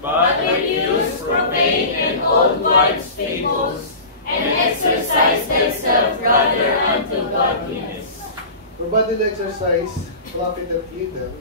but refuse profane and old wives' fables, and exercise themselves rather unto godliness. For bodily exercise profiteth little,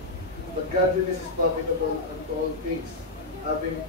but godliness is profitable unto all things, having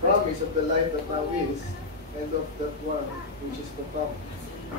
promise of the life that now is, and of that one which is to come.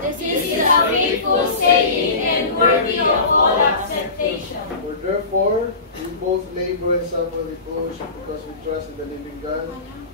This is a faithful saying and worthy of all acceptation. For therefore, we both labor and suffer reproach because we trust in the living God,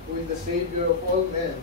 who is the Savior of all men,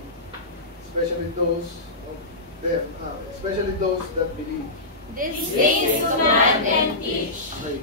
especially those of them, ah, especially those that believe. These things command and teach. Okay.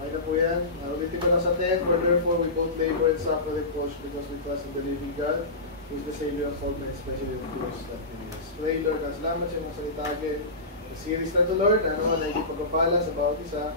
Okay na po yan. Uh, ulitin ko lang sa 10. For therefore, we both labor and suffer reproach because we trust in the living God, who is the Savior of all men, especially of those that believe. Pray, Lord, ang salamat sa mga salita. Ang series na to, Lord, ano, na hindi pagpapala sa bawat isa.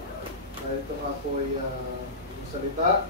Dahil ito nga po ay uh, salita.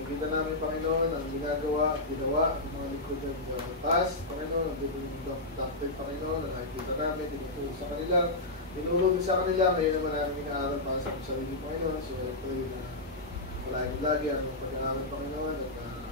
Nakikita namin, Panginoon, ang ginagawa at ginawa ng mga likod ng uh, taas, Panginoon, ang bibig ng doctrine, Panginoon, na nakikita namin, tinutulong sa kanila, tinulong sa kanila, ngayon naman namin inaaral para sa sarili, Panginoon. So, I pray na palagi-lagi ang pag-aaral, Panginoon, at uh,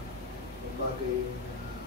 bagay na uh,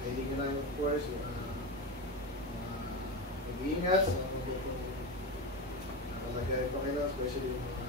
nahihinga namin, of course, uh, mag-iingat sa mga nakalagay, Panginoon, especially yung mga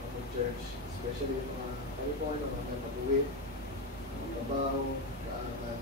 mga church, especially yung mga kayo yung mga mag-uwi, mga trabaho, kaaral,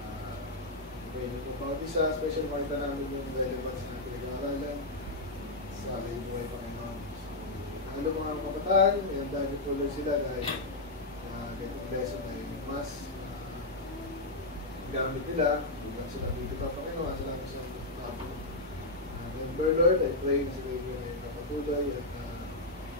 uh, pwede po bawat isa, especially makita namin yung relevance na pinag-aaralan sa aking buhay, Panginoon. So, lalo mga kabataan, may ang dahil tuloy sila dahil uh, ganitong lesson ay mas uh, gamit nila, hindi sila dito pa, Panginoon, salamat sa Remember, Lord, I pray na sila yung ay kapatuloy at uh,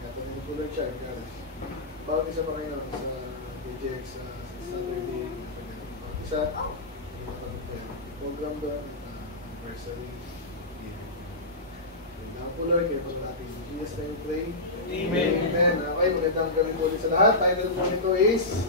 natin po Lord siya, God. Bawat isa pa kayo sa project sa Saturday, bawat isa, yung nakapagpapay program doon, uh, anniversary. Now po Lord, kaya pag natin in Jesus na yung pray. Amen. Amen. Okay, magandang gabi po ulit sa lahat. Title po nito is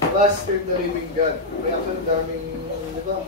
Trust in the Living God. May actually daming, di ba,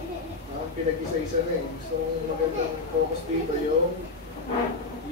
pinag-isa-isa na eh. So, magandang focus dito yung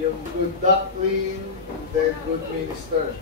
yung good doctrine and then good minister.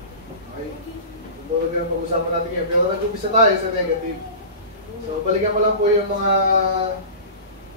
Okay? So, talagang pag-usapan natin yan. Pero nag-umpisa tayo sa negative. So, balikan ko lang po yung mga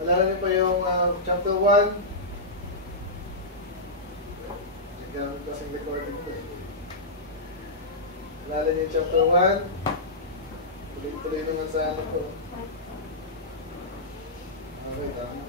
alala niyo pa yung uh, chapter 1. Nagkamit kasing recording ko eh. Alala niyo yung chapter 1. Tuloy-tuloy naman sa ano ko. Okay, tama.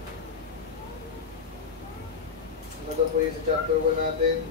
Ano daw po yung sa chapter 1 natin?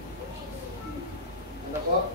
Ano po?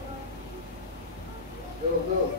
Go, go.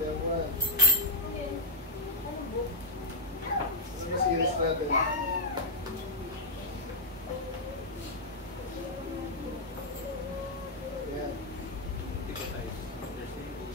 Step 1. Ano yung series natin? Yan.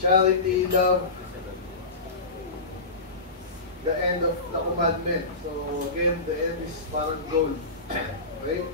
Charity, love, the end of the commandment. So again, the end is parang goal. Okay?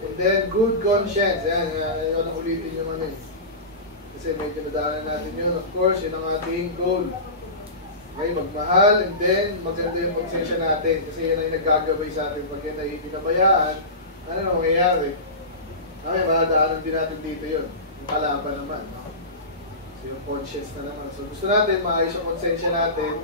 And then, good conscience. Ayan, yun ang ulitin ano eh. Kasi medyo nadaanan natin yun. Of course, yun ang ating goal. Okay, magmahal and then maganda yung konsensya natin. Kasi yan ang naggagabay sa atin. Pag yan ay pinabayaan, ano na mangyayari? Okay, madaanan din natin dito yun. Yung kalaban naman. No? So yung conscience na naman. So gusto natin maayos yung konsensya natin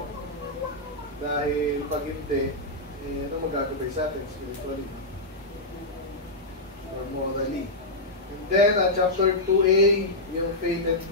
dahil pag hindi, eh, ano magagabay sa atin spiritually or morally. And then, at chapter 2a, yung faith and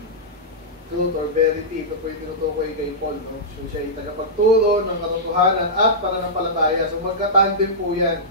truth or verity, ito po yung tinutukoy kay Paul. No? So, siya ay tagapagturo ng katotohanan at pananampalataya. So, magka-tandem po yan.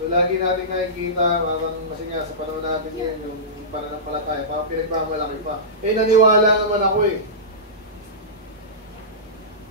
So, lagi natin nakikita, parang kasi nga sa panahon natin yan, yung pananampalataya, parang pinagmamalaki pa. Eh, naniwala naman ako eh.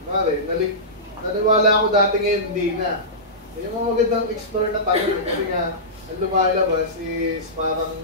Mare, nalik, naniwala ako dati ngayon, hindi na. Yung mga magandang explore na tanong, kasi nga, ang lumalabas is parang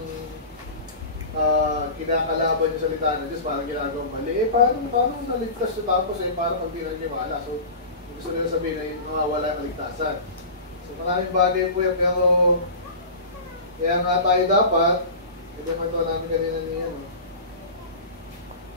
uh, kinakalaban yung salita ng Diyos, parang ginagawa mali. Eh, paano, paano naligtas siya tapos eh, parang pag di naniwala. So, gusto nila sabihin na yung mga wala kaligtasan. So, maraming bagay po yan, pero kaya nga tayo dapat, ito naman ito namin kanina niya, no?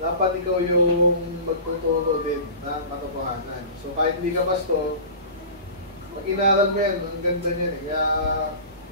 Dapat ikaw yung magtuturo din ng katotohanan. So, kahit hindi ka pastor, pag inaral mo yan, ang ganda niyan eh. Kaya,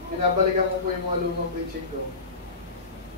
pinabalikan ko po yung mga lumang preaching ko.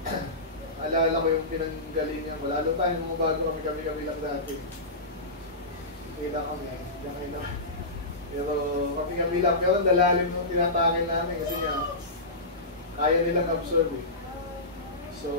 alala ko yung pinanggalingan ko. Lalo tayo mga bago kami kami-kami lang dati. Kita kami, yan kayo na. Pero kami-kami lang, pero ang dalalim nung tinatakin namin kasi nga, kaya nilang absorb eh. So,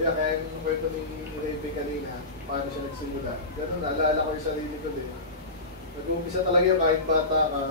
yeah, kaya yung kwento ni Rebe kanina, paano siya nagsimula. Ganun, naalala ko yung sarili ko din. Nag-uumpisa talaga yung kahit bata ka,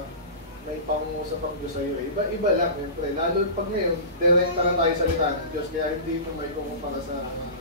may pangungusap ang Diyos sa'yo. eh. Iba, iba lang, siyempre. Lalo pag ngayon, direct na tayo salita ng Diyos. Kaya hindi mo may kumumpara sa uh,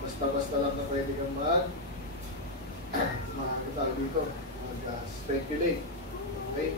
basta-basta lang na pwede kang mag tawag dito, mag-speculate. Okay?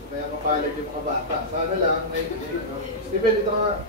So, kaya mapalag yung mga bata. Sana lang, no? Stephen, dito ka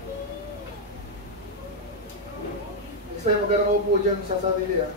Next time, magkano ko po dyan sa sarili, ah.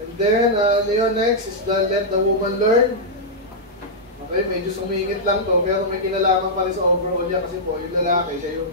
And then, uh, Leo next is the let the woman learn. Okay, medyo sumingit lang to, pero may kinalaman pa rin sa overall niya kasi po, yung lalaki, siya yung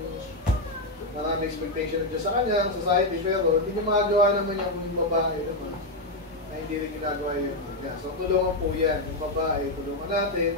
marami expectation ng Diyos sa kanya, ng society, pero hindi niya magagawa naman yung yung babae naman na hindi rin ginagawa yung mga. So, tulungan po yan. Yung babae, tulungan natin.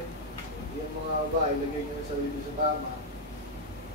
Yung mga babae, lagay niyo yung sarili sa tama.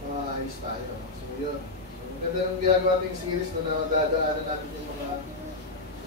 Mga ayos tayo. So, yun. So, maganda ng ginagawa natin series na nadadaanan natin yung mga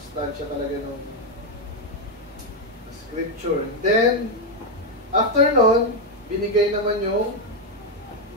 sustansya talaga ng scripture. And then, after nun, binigay naman yung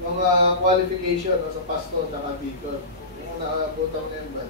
mga qualification no, sa pastor at deacon. Yung nakabutang na yun ba?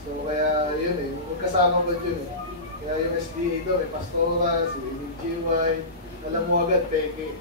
So, kaya yun eh, magkasama ko yun eh. Kaya yung SDA doon, may pastora, si GY, alam mo agad, peke.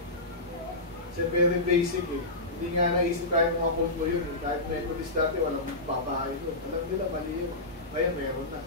Kasi very basic eh. Hindi nga naisip kahit mga kulto yun eh. Kahit Methodist dati, walang babae doon. Alam nila, mali yun. Ngayon, meron na.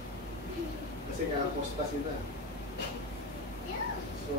Kasi nga, apostasy na. So,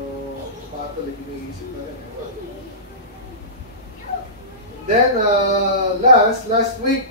patuloy, iniisip na rin. Then, uh, last, last week,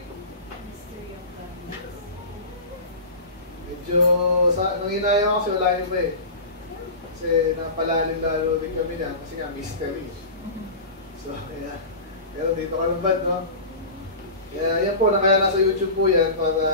medyo, sa, nang inaya ko kasi wala yun pa eh. Kasi napalalim lalo din kami na kasi nga mystery. So, kaya, pero dito ka lang bad, no? Kaya yan po, na kaya nasa YouTube po yan para,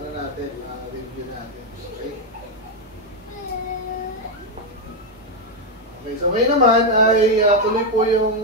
ano natin, uh, review natin. Okay? Okay, so ngayon naman ay uh, tuloy po yung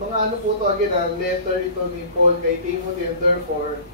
mga ano po to again, uh, letter ito ni Paul kay Timothy and therefore,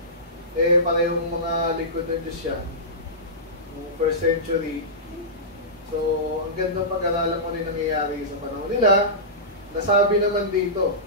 eh parehong mga likod ng Diyos siya. Noong first century. So, ang ganda pag-aralan ko rin nangyayari sa panahon nila. Nasabi naman dito.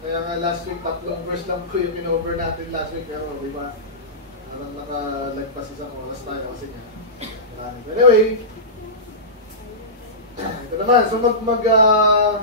Kaya nga last week, tatlong verse lang po yung in-over natin last week. Pero, di ba? Parang nakalagpas isang oras tayo kasi nga. Marami. Anyway, ito naman. So, mag, mag uh,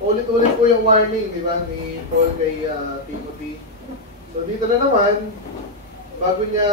ulit-ulit po yung warning, di ba, ni Paul kay uh, Timothy. So, dito na naman, bago niya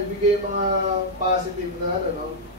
ibigay yung mga positive na ano, no?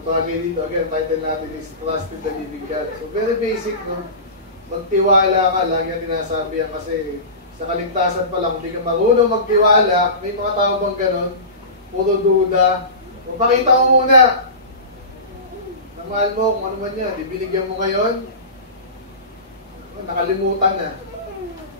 Bagay dito, again, title natin is Trust in the Living God. So, very basic, no? Magtiwala ka, lagi ang tinasabi yan kasi sa kaligtasan pa lang, hindi ka marunong magtiwala, may mga tao bang ganon? Puro duda. Magpakita mo muna. Na mahal mo, kung ano man yan, ibinigyan mo ngayon, nakalimutan na.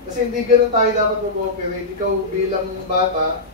Kasi hindi ganun tayo dapat mag-operate. Ikaw bilang bata,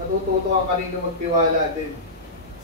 natututo kang kanino magtiwala din.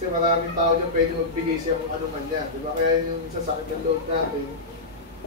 Kasi maraming tao dyan pwede magbigay siya kung ano man yan. Diba? Kaya yung sasakit ng loob natin,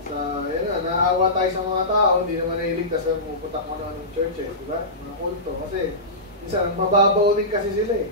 sa, yan nga, naawa tayo sa mga tao, hindi naman nailigtas sa pumuputak mo ng churches, di ba? Mga kulto. Kasi, minsan, mababaw din kasi sila eh.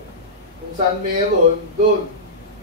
Kung saan meron, doon.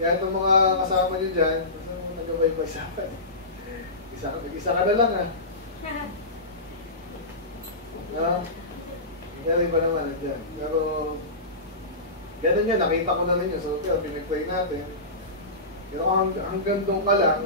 Kaya itong mga kasama nyo dyan, basta mo nagabay-bay sa akin. Isa, isa ka na lang ah. No? Kaya iba naman nandiyan. Pero, ganun yan, nakita ko na rin yun. So, kaya pinag-pray natin. Pero hang, hanggang doon ka lang,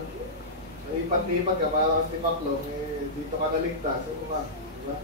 lipat-lipat ka, para kang tipaklong, eh, dito ka naligtas. So, ka, diba?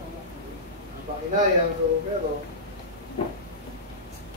Ang panginayang, so, pero,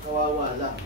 kawawa lang.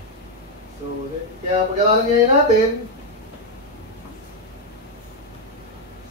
So, kaya pag-aralan ngayon natin,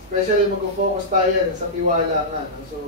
especially mag-focus tayo sa tiwala nga. So,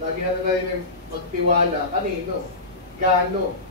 lagi na tayo magtiwala. Kanino? Gano?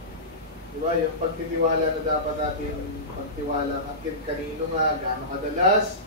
Di ba? Yung pagtitiwala na dapat natin pagtiwala at kanino nga, gaano kadalas,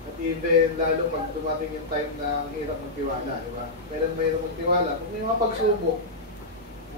at even lalo pag dumating yung time na ang hirap magtiwala, di ba? Kailan mahirap magtiwala? Kung may mga pagsubok,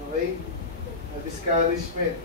okay? Uh, discouragement.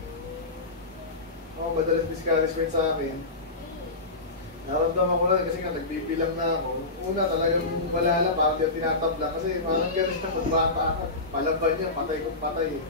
Ako, madalas discouragement sa akin. Naramdaman ko lang kasi nga nagbibilang na ako. Una talagang wala lang, parang ako tinatabla. Kasi parang gano'n siya kung bata ka. Palaban niya, patay kung patay eh.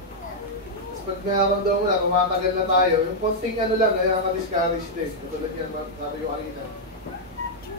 Pag naramdaman mo na, tumatagal na tayo, yung konting ano lang, nakaka-discourage din. Katulad yan, sabi ko kanina.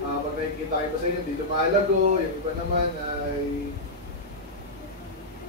Uh, pag nakikita kayo pa sa inyo, hindi lumalago, yung iba naman ay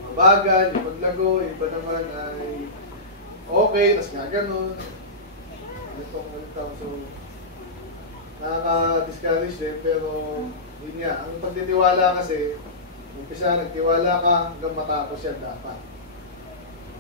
mabagal, yung paglago, yung iba naman ay okay, tapos nga ganun. Ano itong welcome, so nakaka-discourage din, pero yun nga, ang pagtitiwala kasi, umpisa nagtiwala ka hanggang matapos yan dapat.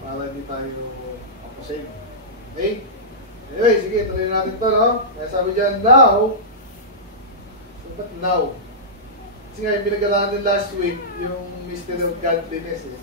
Para hindi tayo apusin. Okay? Anyway, sige, tuloy natin to, no? Kaya sabi dyan, now, so ba't now? Kasi nga, yung pinag-alaman din last week, yung mystery of godliness, eh.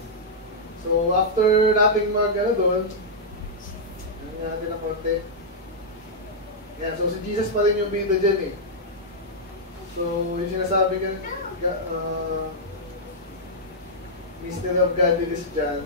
So, after nating mag, ano doon, ano natin ng konti, yan, so si Jesus pa rin yung bida dyan eh. So, yung sinasabi ka, uh, Mystery of Godliness dyan,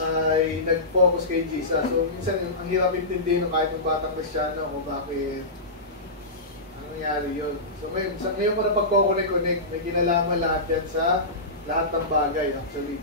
ay nag-focus kay Jesus. So, minsan ang hirap intindihin ng kahit yung batang kristyano kung bakit ano nangyari yun. So, ngayon, sa, ngayon ko na pagkoconnect-connect, may kinalaman lahat yan sa lahat ng bagay actually.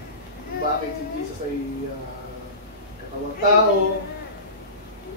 Bakit si Jesus ay uh, katawang tao,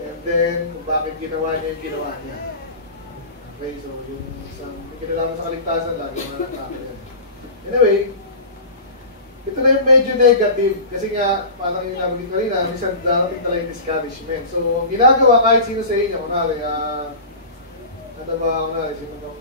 And then, kung bakit ginawa niya yung ginawa niya. Okay, so yung isang kinalaman sa kaligtasan yung mga tao yan. Anyway, ito na yung medyo negative kasi nga, parang yung namin kanina, minsan darating talaga yung discouragement. So, ginagawa kahit sino sa inyo, kunwari, ah, uh, ano ba, kunwari, sino bang,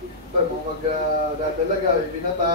ito, mga magdadalaga, uh, yung binata,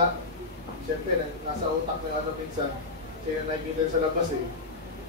siyempre, nasa utak ng ano minsan, sino nakikita sa labas eh,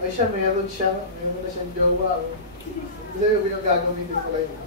ay siya, meron siya, meron na siyang jowa. Hindi sabi yung gagawin din pala yun.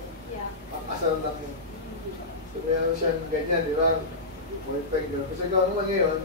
Pakasal lang yun. So meron siyang ganyan, di ba? Boyfriend, girl. Kasi ikaw naman ngayon,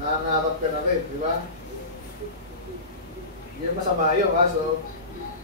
nangangarap ka na rin, di ba? Yan masama yun, ha? So,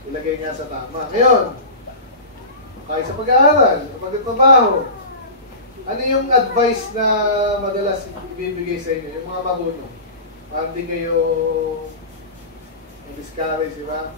ilagay nga sa tama. Ngayon, kahit sa pag-aaral, pagtatrabaho, ano yung advice na madalas ibibigay sa inyo, yung mga maguno? Para hindi kayo discourage, di ba?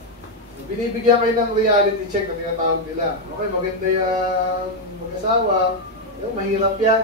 Binibigyan kayo ng reality check na tinatawag nila. Okay, maganda yung mag-asawa, pero mahirap yan.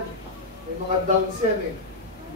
May mga downs yan eh.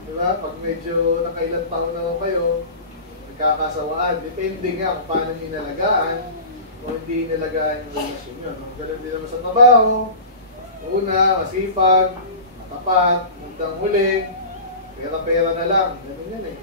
Di ba? Pag medyo nakailan taon na kayo, nagkakasawaan. Depende nga kung paano inalagaan o hindi inalagaan yung relasyon nyo. No? Ganun din naman sa trabaho. Una, masipag, matapat, mundang huling, pera-pera na lang. Ganun yan eh.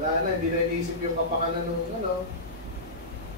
Wala na, hindi na iniisip yung kapakanan ng ano.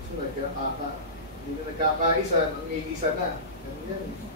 So, nagkakaka. Hindi na nagkakaisa, ang iisa na. Ganun yan.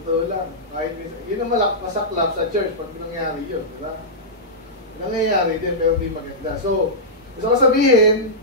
Totoo lang. Kahit minsan, yun ang malak masaklap sa church pag nangyari yun, di ba? Nangyayari din, pero hindi maganda. So, gusto ko sabihin,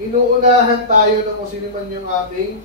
inuunahan tayo ng kung sino man yung ating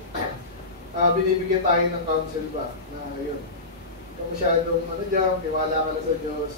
uh, binibigyan tayo ng counsel ba? Na yun. Ikaw masyadong ano dyan, tiwala ka lang sa Diyos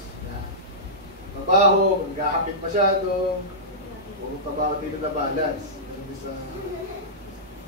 trabaho, maghahapit masyado, puro trabaho din na balance. Kasi sa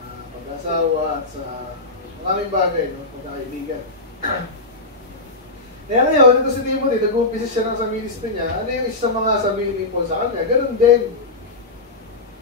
uh, pag-asawa at sa maraming bagay, no? pagkakaibigan. Kaya ngayon, ito si Timothy, nag-uumpisa siya ng sa ministry niya, ano yung isa sa mga sabihin ni Paul sa kanya? Ganun din.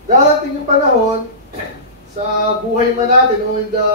Darating yung panahon, sa buhay man natin o in the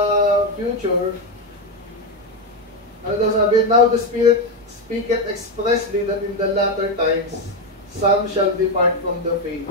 future, ano daw sabi, now the Spirit speaketh expressly that in the latter times some shall depart from the faith,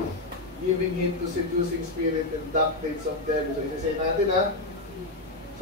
giving heed to seducing spirit and doctrines of devils. So, isasay natin ha.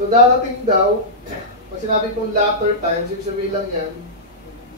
So, darating daw, pag sinabi kong latter times, ibig sabihin lang yan,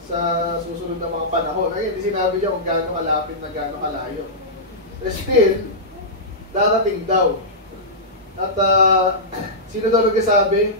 sa susunod na mga panahon. Ay, hindi sinabi niya kung gaano kalapit na gaano kalayo. But still, darating daw. At uh, sino daw nagsasabi?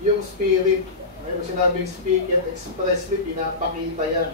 Yung spirit Mayroon sinabing speak it expressly, pinapakita yan.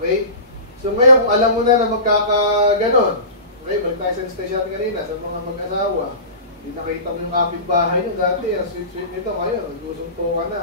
Okay? So ngayon, kung alam mo na na magkakaganon, okay, balik tayo sa special kanina, sa mga mag-asawa, hindi nakita mo yung kapitbahay nyo dati, ang sweet-sweet nito, ngayon, nagsusunto ka na.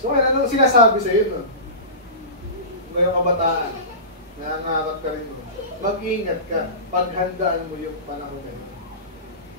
So ngayon, anong sinasabi sa iyo nun? Ngayong kabataan, nangangarap ka rin mo. Mag-ingat ka, paghandaan mo yung panahon na yun.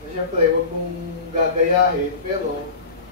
So, syempre, huwag mong gagayahin, pero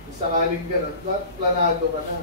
sakaling gano'n, planado ka na.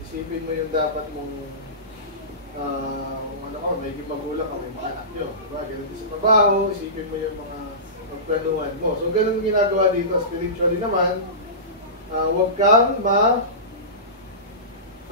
Isipin mo yung dapat mong uh, ano ka, may magulang ka, may mga anak nyo. Diba? Ganun din sa trabaho, isipin mo yung mga pagplanuhan mo. So, ganun ginagawa dito. Spiritually naman, uh, huwag kang ma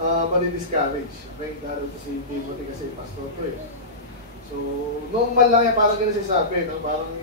uh, mani-discourage. Okay, dahil ito si Timothy kasi pastor to eh. So, normal lang yan, parang ganun sinasabi, no? Parang,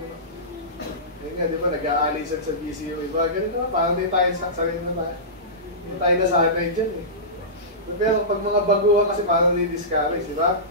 yun nga, di ba, nag-aalisan sa GC yung iba, ganun naman, parang di tayo sa sarili na tayo. Hindi tayo nasanay dyan eh. Pero pag mga baguhan kasi parang di-discourage, di ba?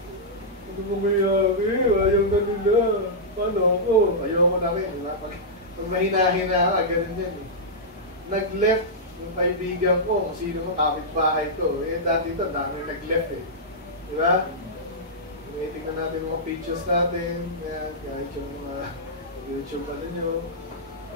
Ano mo mayari, ayaw na nila. Paano ako? Ayaw ko na rin, ba? Pag, mahina-hina ka, ganun yan eh. Nag-left yung kaibigan ko, kung sino mo kapit-bahay ko. Eh, dati ito, dami nag-left eh. Di ba? Tinitingnan natin mga pictures natin, yan, kahit yung mga YouTube ano nyo.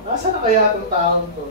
Nasaan na kaya itong taong to?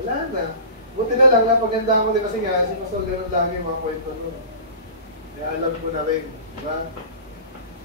Wala na. Buti na lang, napaganda ko din kasi nga, si Pastor ganun lagi yung mga kwento nun. Kaya alam ko na rin, di ba?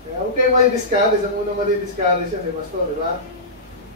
Kaya huwag kayo mali-discourage. Ang unang mali-discourage yan, si Pastor, di ba?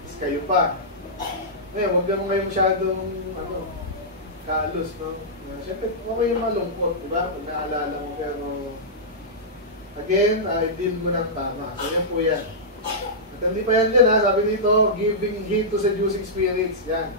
Is kayo pa. Ngayon, huwag naman kayo masyadong, ano, kalos, no? Siyempre, huwag kayong malungkot, di ba? Pag naalala mo, pero Again, uh, i-deal mo ng tama. So, yan po yan. At hindi pa yan dyan, ha? Sabi dito, giving heed to seducing spirits. Yan.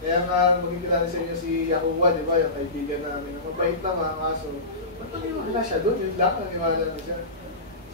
Kaya nga, magkikilala sa inyo si Yakuwa, di ba? Yung kaibigan namin. Ang mabait na mga kaso. Ba't naniwala siya doon? Yun lang, naniwala na siya.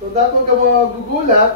So, dapat huwag ka magugulat,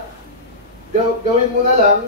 gaw gawin mo na lang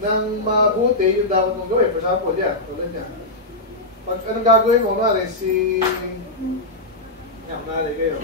ng mabuti yung dapat mong gawin. For example, yan, tulad niya. Pag anong gagawin mo, mare, si... Yan, mare, kayo.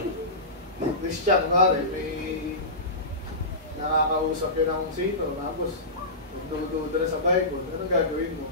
Christian, kunwari, may nakakausap yun ng sino, tapos magdududa na sa Bible, anong gagawin mo?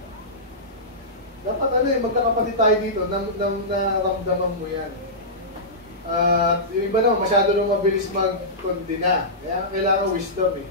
Dapat ano eh, magkakapatid tayo dito, nang, nang naramdaman mo yan. At uh, yung iba naman, masyado nung mabilis mag-kondina. Kaya kailangan wisdom eh.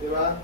Di ba?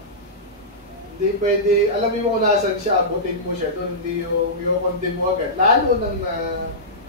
Hindi pwede, alam mo kung nasan siya, abutin mo siya doon, hindi yung, yung condemn mo agad. Lalo nang na,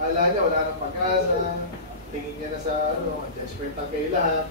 uh, ala niya, wala nang pag-asa, tingin niya na sa ano, judgmental kayo lahat.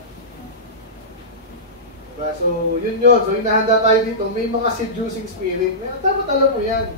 Diba? So, yun yun. So, inahanda tayo dito. May mga seducing spirit. May, dapat alam mo yan.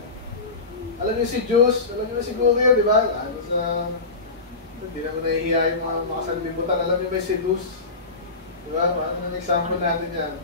Alam niyo si Diyos, alam niyo siguro yun, di ba? Ano sa... Hindi naman nahihiya yung mga makasanlibutan. Alam niyo may seduce. Di ba? Ano ang example natin yan?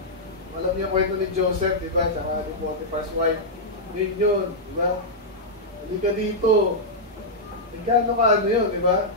Alam niyo kwento ni Joseph, di ba? Tsaka ni Potiphar's wife. Yun yun, di ba? Halika dito. Ikaw, ano ka ano yun, di ba?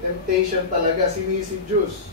temptation talaga, sinisidyus.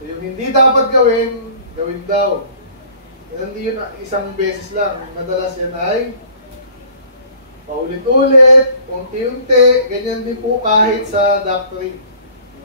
So, yung hindi dapat gawin, gawin daw. Hindi yun isang beses lang. Madalas yan ay paulit-ulit, unti-unti, ganyan din po kahit sa doctrine.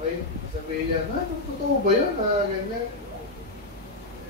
Okay? Sabihin niya, ah, totoo ba yun? Ah, ganyan.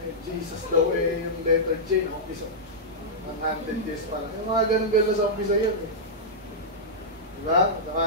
Eh, Jesus daw eh, yung letter J? Office 100 years pa lang. Yung mga ganun-ganun sa office yun eh. Diba? Saka,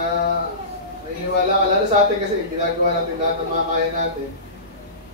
naniniwala ka, lalo sa atin kasi ginagawa natin lahat ng mga kaya natin.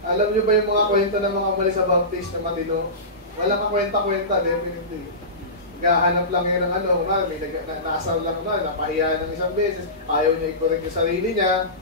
Alam niyo ba yung mga kwento ng mga umalis sa baptist na matino? Walang kakwenta-kwenta, definitely. Naghahanap lang yun ng ano, ma, may nag, na, nasal lang na, napahiya ng isang beses, ayaw niya i-correct yung sarili niya.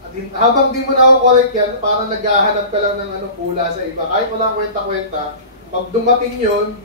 At hin, habang di mo na ako correct yan, parang naghahanap ka lang ng ano, pula sa iba. Kahit wala kwenta-kwenta, pag dumating yun,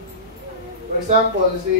for example, si...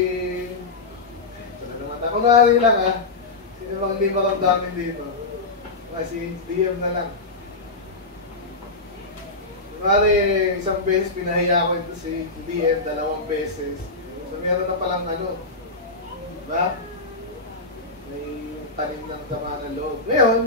Naman, lang ah, sino bang hindi maramdamin dito? Kasi DM na lang. Kunwari, isang beses pinahiya ko ito si DM, dalawang beses. So, meron na palang ano, diba? May tanim ng tama ng loob. Ngayon,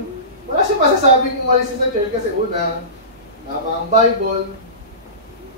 wala siya masasabing umalis sa church kasi una, tama ang Bible,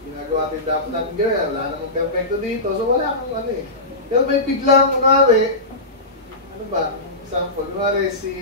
ginagawa natin dapat natin gawin, wala namang perfecto dito, so wala akong ano eh. Pero may biglang, kunwari, ano ba, example, kunwari si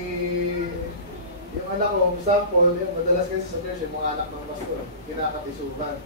yung anak ko, example, yung madalas kasi sa church, yung mga anak ng pastor, kinakatisugan.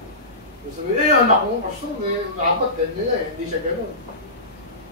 Sabi, eh, anak mo, pastor, eh, dapat ganyan eh, hindi siya ganun.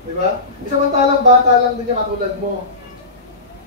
Di ba? Isamantalang bata lang din niya katulad mo.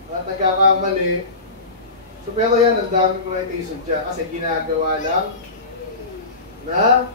At nagkakamali. So pero yan, ang dami ko na isog dyan kasi ginagawa lang na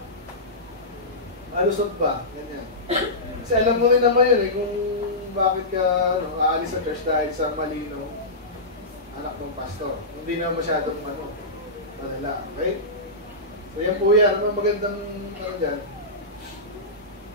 malusot pa. Ganyan. Kasi alam mo rin naman yun eh, kung bakit ka ano, aalis sa church dahil sa malino anak ng pastor. Hindi na masyadong ano, malala. Okay? Po yan. Ano magandang ano dyan?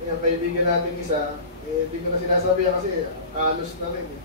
Yan, kaibigan natin isa, eh, hindi ko na sinasabi yan kasi kalos na rin eh.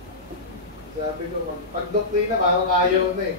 Sabi ko, pag doktrina, parang ayaw na eh.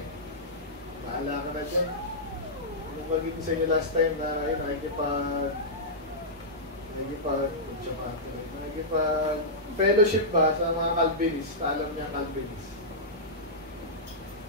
Bahala ka na dyan. Yung magiging sa inyo last time na, yun, nakikipag Nagipag, nagipag fellowship ba sa mga Calvinist? Alam niya Calvinist.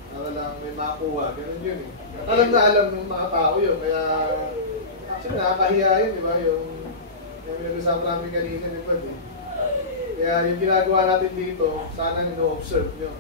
Para lang may makuha, ganun yun eh. Alam na alam ng mga tao yun, kaya actually nakakahiya yun, di ba? Yung, yung nag-usap namin kanina, di ba? Eh. Kaya yung ginagawa natin dito, sana nino-observe nyo.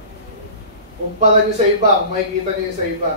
Kumpara nyo sa iba, kung makikita nyo yung sa iba.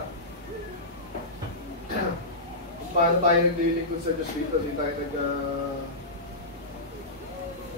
kung paano tayo naglilingkod sa Diyos dito, hindi tayo nag uh,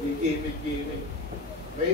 gimmick-gimmick. Okay?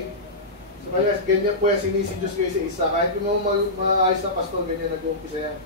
So kaya ganyan po yung sinisi Diyos kayo sa isa. Kahit yung mga maayos na pastor, ganyan nag-uumpisa yan.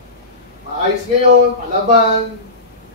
Maayos ngayon, palaban,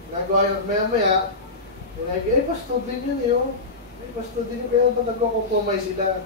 nagawa yun, maya-maya, yung eh, pastor din yun eh, oh. Eh, pastor din yun, kaya ba nagko-compromise sila?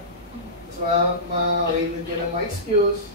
Tapos ma-railed nyo ng mga excuse.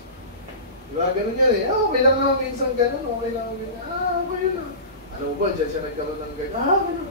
Diba, ganun yan eh. Ah, okay lang naman minsan ganun, okay lang naman. Ah, okay lang. Alam mo ba, dyan siya nagkaroon ng ganun. Ah, ganun.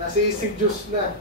Nasisig Diyos na.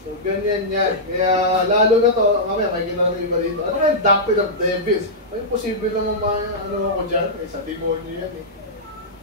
So, ganyan yan. Kaya, lalo na to, mamaya, may ginagawa iba dito. Ano yung doctrine of devils? Ay, posible lang mga, ano ako dyan, eh, sa demonyo yan eh.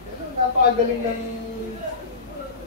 Yan, napakagaling ng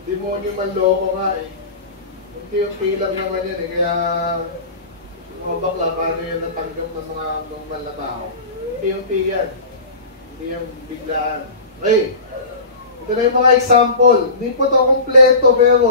demonyo manloko nga eh. Unti-unti lang naman yan eh. Kaya, mga bakla, paano yan natanggap ng mga normal na tao? Unti-unti yan. Hindi yung biglaan. Okay. Ito na yung mga example. Hindi po to kompleto, pero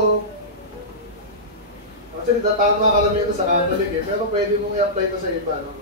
Actually, tama ka naman ito sa Catholic eh, pero pwede mong i-apply ito sa iba, no?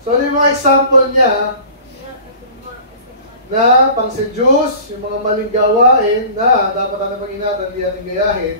So, ano yung mga example niya na pang seduce, yung mga maling gawain na dapat na pag-ingatan, hindi natin gayahin.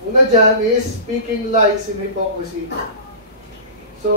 Una dyan is speaking lies in hypocrisy. So,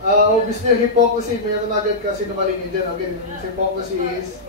uh, obviously, hypocrisy, mayroon agad kasi numalingin dyan. Again, hypocrisy is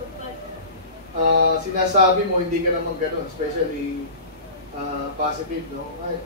uh, sinasabi mo, hindi ka naman ganun. Especially, uh, positive, no? Ay,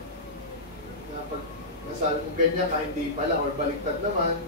na pag nasabi mo ganyan ka, hindi pala, or baliktad naman,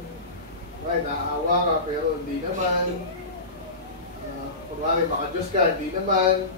ay, naaawa ka, pero hindi naman. Uh, kunwari, maka-Diyos ka, hindi naman.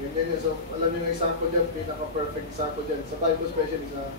Ganyan yun. So, alam niyo yung example dyan, pinaka-perfect example dyan. Sa Bible, especially sa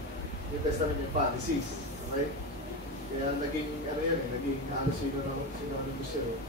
New Testament, yung Pharisees. Okay? Kaya naging, ano yan eh, naging halos sino na, sino na gusto yun.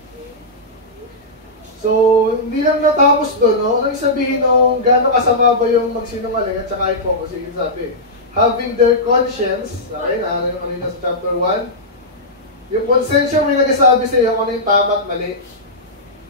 So, hindi lang natapos doon, no? Anong sabihin nung gano'ng kasama ba yung magsinungaling at saka hypocrisy? Yung sabi, having their conscience, okay, naalala nyo kanina sa chapter 1, yung konsensya may nagsasabi sa iyo kung ano yung tama at mali.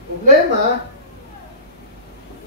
Problema,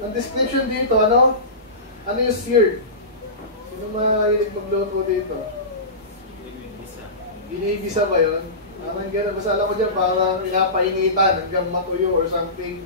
ang description dito, ano? Ano yung seared? Sino mahilig magluto dito? Ginigisa ba yun? Parang gano'n. Basta ko dyan, parang pinapainitan hanggang matuyo or something.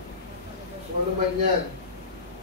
So, ano man yan.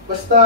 Basta,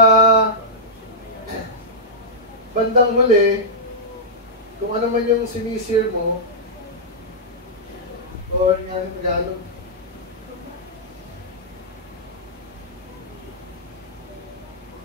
bandang huli, kung ano man yung sinisir mo, or nga sa Tagalog,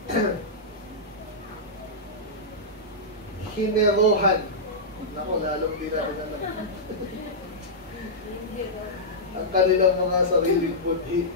hinerohan. Nako, lalong di natin alam. Ang kanilang mga sariling budhi.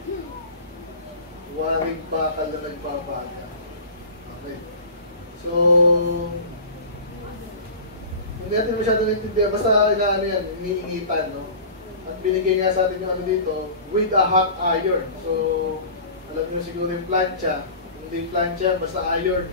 Waring bakal na nagbabaga. Okay. So, hindi natin masyado naintindihan. Basta inaano yan, iniingitan, no? At binigay nga sa atin yung ano dito, with a hot iron. So, alam niyo siguro yung plancha. Hindi plancha, basta iron.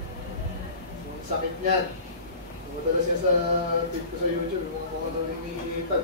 So, sakit niyan. So, madalas yan sa tip ko sa YouTube, yung mga mga ano iniingitan.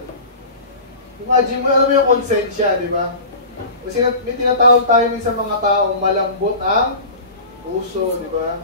Imagine mo, alam mo yung konsensya, di ba? Kasi may tinatawag tayo sa mga taong malambot ang puso, di ba?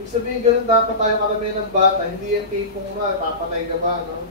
Ibig sabihin, ganun dapat tayo karamihan ng bata. Hindi yan tipong na, papatay ka ba, no?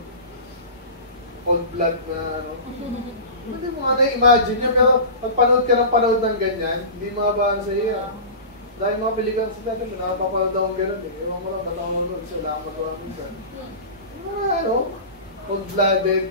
Cold blood na, ano? Hindi mo nga na-imagine yun, pero pag panood ka ng panood ng ganyan, hindi mga sa iya. Dahil mga pelikula sa dati, nakapapanood akong ganun eh. Ewan mo lang, ako manood? Kasi wala akong magawa minsan. Ano, cold-blooded,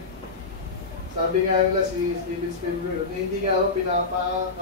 sabi nga nila si Steven Spielberg, hindi nga ako pinapa,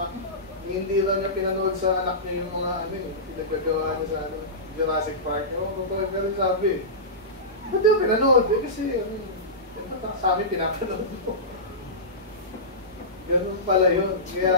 hindi lang niya pinanood sa anak niya yung mga ano eh, pinagagawa niya sa ano, Jurassic Park. Ewan ko ba, pero sabi, ba't yung pinanood? Eh, kasi, ano, sa amin pinapanood mo. Ganun pala yun. Kaya,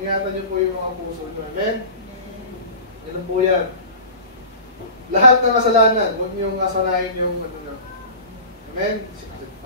ingatan niyo po yung mga puso niyo. Amen? Ganun po yan. Lahat ng kasalanan, huwag niyong asanayin yung ano na. Amen?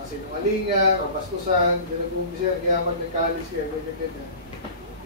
Kasinungalingan, kabastusan, hindi nag-umpisa kaya pag nag-college kayo, ganyan, ganyan.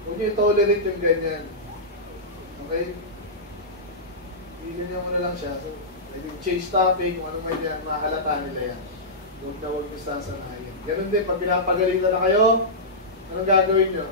Huwag nyo i-tolerate yung ganyan. Okay? Iganyan mo na lang siya. So, pwede change topic, kung ano may yan, mahalata nila yan. Huwag na huwag nyo sasanayin. Ganun din, pag pinapagalitan na kayo, anong gagawin nyo?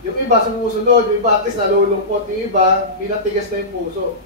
Yung iba sumusunod, yung iba at least nalulungkot, yung iba, pinatigas na yung puso.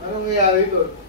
Anong nangyayari doon?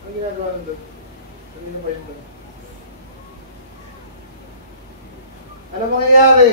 Anong ginagawa nun doon? Ano yung kayo doon? Ano mangyayari?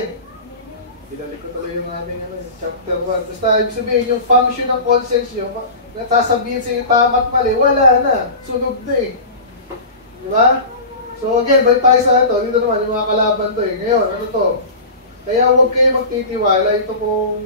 Binalik ko tuloy yung ating ano, chapter 1. Basta ibig sabihin, yung function ng conscience nyo, natasabihin sa tama at mali, wala na. Sunog na eh. Di ba? So again, balik tayo sa ito. Dito naman, yung mga kalaban to eh. Ngayon, ano to? Kaya huwag kayo magtitiwala. Ito pong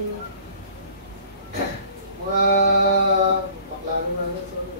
mga bakla naman. Sorry.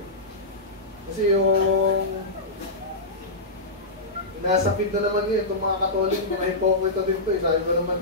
Kasi yung nasa feed na naman yun, itong mga katolik, mga hipokrito din to. Eh. Sabi ko naman,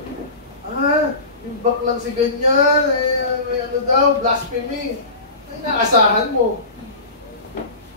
ah, yung baklang si ganyan, eh, may ano daw, blasphemy. Ay, naasahan mo.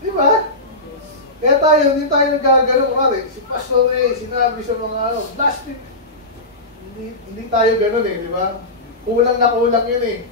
Di ba? Kaya tayo, hindi tayo nagagano. Kumari, si Pastor eh, sinabi sa mga ano, blasphemy. Hindi, hindi tayo ganun eh, di ba? Kulang na kulang yun eh.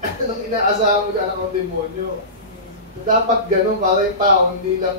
Nung inaasahan mo ka ng demonyo. Dapat ganun para yung tao, hindi lang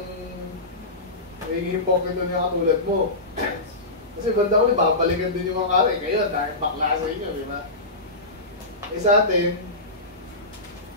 nagiging hipokrito niya katulad mo. Kasi banda ko, babalikan din yung mga kare. Kayo, dahil bakla sa inyo, di ba? Eh sa atin,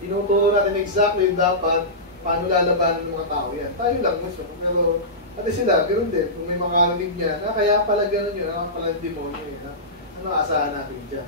tinuturo natin exactly dapat paano lalabanan ng mga tao yan. Tayo lang gusto. Pero, at sila, ganoon din. Kung may mga karinig niya, na kaya pala gano'n yun, na pala demonyo yun. Ha? Ano asahan natin dyan?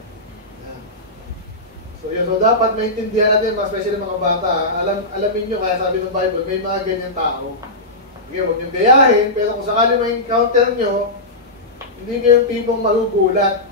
So yun, so dapat maintindihan natin, mga especially mga bata, alam, alamin nyo, kaya sabi ng Bible, may mga ganyan tao. Okay, huwag nyo gayahin, pero kung sakali may encounter nyo, hindi kayo tipong magugulat.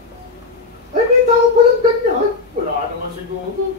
Ay, may tao palang ganyan. Wala naman siguro.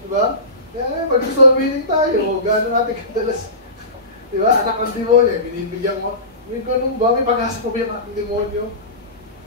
Diba? Kaya mag-soul winning tayo. Gano'n natin kadalas. Diba? Anak ng demonyo. Binibigyan mo. May ganun ba? May pag-asa pa ba yung anak ng demonyo?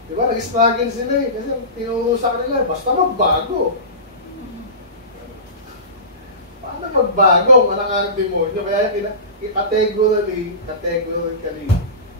Diba? Nag-struggle sila eh. Kasi tinuro sa kanila, basta magbago. Paano magbago ang anak ng demonyo? Kaya kina- categorically, categorically,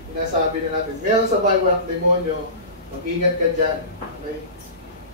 sinasabi na natin, meron sa Bible ang demonyo, mag-ingat ka dyan. Okay?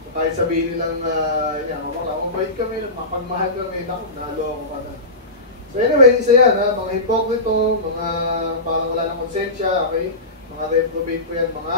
So, kahit sabihin nilang, uh, yan, mga mabait kami, mapagmahal kami, naku, naloko ka na. So anyway, isa yan, ha? mga hipokrito, mga parang wala ng konsensya, okay? Mga reprobate po yan, mga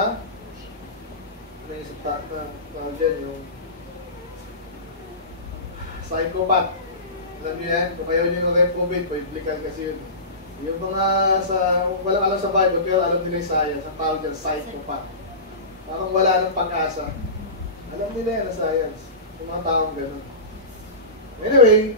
ano yung sa na, tawag dyan, yung psychopath. Alam niyo yan, kung kayo yung reprobate, biblical kasi yun. Yung mga sa, walang alam sa Bible, pero alam nila yung science, ang tawag dyan, psychopath. Parang wala ng pag-asa. Alam nila yan na science. Yung mga taong ganun. Anyway,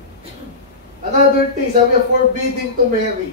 another thing, sabi niya, forbidding to marry.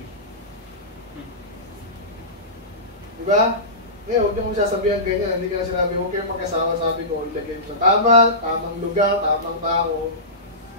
Diba? Ngayon, huwag niyo kong sasabihan ganyan. Hindi ka na sinabi, huwag kayong magkasama. Sabi ko, ilagay sa tama, tamang lugar, tamang tao.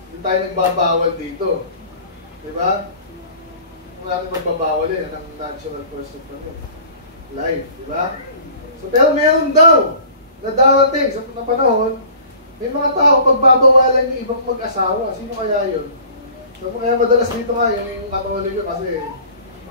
Hindi tayo nagbabawal dito. Diba? Kung natin magbabawal yan, ang natural person pa yun. Life, diba? So, pero meron daw na darating sa na panahon, may mga tao pagbabawalan yung ibang mag-asawa. Sino kaya yun? So, kaya madalas dito nga, yun yung katoliko kasi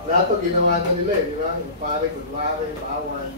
lahat to ginawa na nila eh, di ba? Yung pare, kunwari, bawal.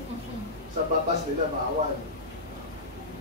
Sa batas nila, bawal.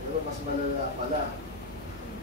Pero mas malala pala.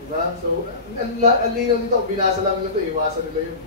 Di ba? So, ang, ang linaw nito, binasa lang nila ito, iwasan nila yun.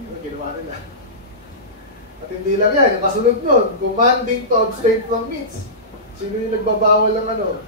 Yung ginawa nila. At hindi lang yan, yung kasunod nun, commanding to abstain from meats. Sino yung nagbabawal ng ano?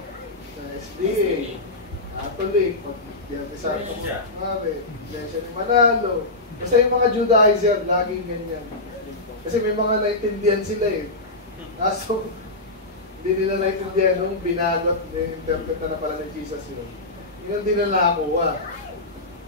Sa SDA. Catholic. Ito. Mare. Iglesia ni Manalo. Kasi yung mga Judaizer, laging ganyan. Kasi may mga naintindihan sila eh. Kaso, hindi nila naintindihan nung binagot, interpret na, na pala ng Jesus yun. Yun hindi nila nakakuha.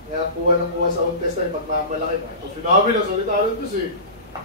Kaya kuha ng kuha sa Old Testament, pagmamalaki. Ito sinabi ng salita ng Diyos eh.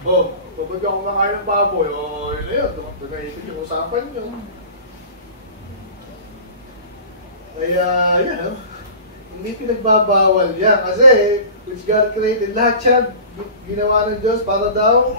Oh, kapag ka kumakain ng baboy, oh, yun na yun. Na yung usapan nyo. Kaya, yan, oh. hindi pinagbabawal yan. Kasi, which God created, lahat yan, ginawa ng Diyos para daw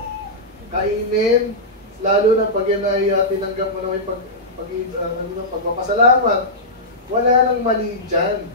kainin, lalo na pag yan ay uh, tinanggap mo naman pag, pag, uh, ano, pagpapasalamat. Wala nang mali dyan.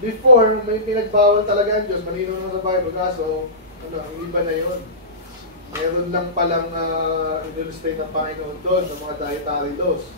Before, may pinagbawal talaga ang Diyos, malino naman sa Bible, kaso, ano, iba na yun. meron lang palang uh, in-illustrate ng Panginoon doon ng mga dietary laws.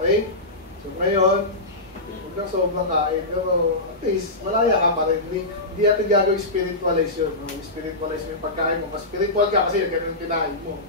Okay? So ngayon, huwag kang sobrang kain, pero at least, malaya ka pa rin. Hindi, hindi natin gagawin spiritualize yun. No? Spiritualize mo yung pagkain mo. Mas spiritual ka kasi ganun yung kinain mo.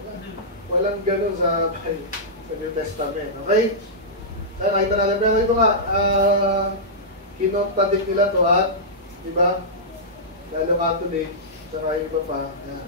Walang ganun sa, sa New Testament. Okay? Kaya nakita natin. Pero ito nga, uh, kinontadict nila to at, di ba? Lalo Catholic, saka yung iba pa. Ayan.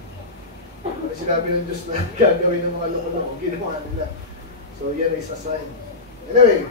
Ano sinabi ng Diyos na gagawin ng mga loko-loko, ginawa nila. So, yan is a sign. Anyway,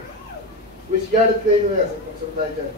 which God created us. Pagsunod tayo dyan.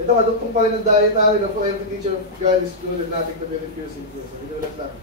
Ito, kadugtong pa rin ng dietary no, for every teacher of God is good and nothing to be refused in So, inulat lang.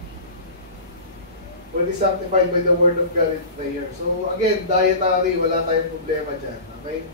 Will be sanctified by the word of God in prayer. So, again, dietary, wala tayong problema dyan. Okay?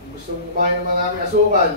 Kung gusto mong kumain ng marami asukal,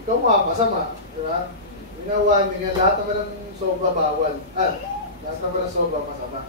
ikaw makapasama. Di ba? Ginawa nga, lahat naman ng sobra bawal. At, lahat naman ng sobra masama.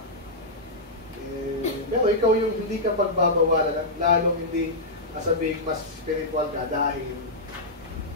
Eh, pero ikaw yung hindi ka pagbabawalan at lalong hindi kasabing mas spiritual ka dahil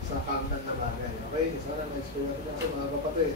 sa kangkan na bagay. Okay? Sana na-explain natin lang sa mga kapatid.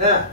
Na,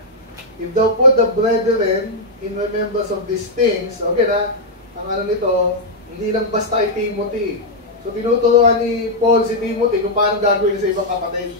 if thou put the brethren in remembrance of these things, okay na, ang ano nito, hindi lang basta kay Timothy, So tinuturuan ni Paul si Timothy kung paano gagawin sa ibang kapatid.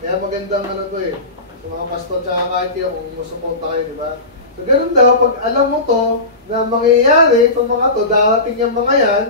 Kaya magandang ano to eh. Sa mga pastor tsaka kahit kayo kung musuporta kayo, di ba? So ganun daw, pag alam mo to, na mangyayari itong mga to, darating yung mga yan,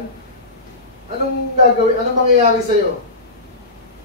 anong gagawin, anong mangyayari sa'yo?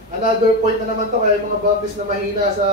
Another point na naman to, kaya mga baptist na mahina sa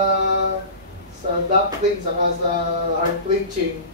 sa doctrine, saka sa heart preaching,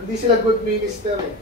hindi sila good minister eh.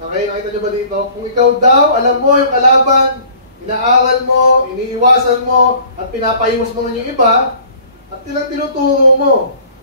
Okay, nakita nyo ba dito? Kung ikaw daw, alam mo yung kalaban, inaaral mo, iniiwasan mo, at pinapayimos mo yung iba, at tilang tinuturo mo.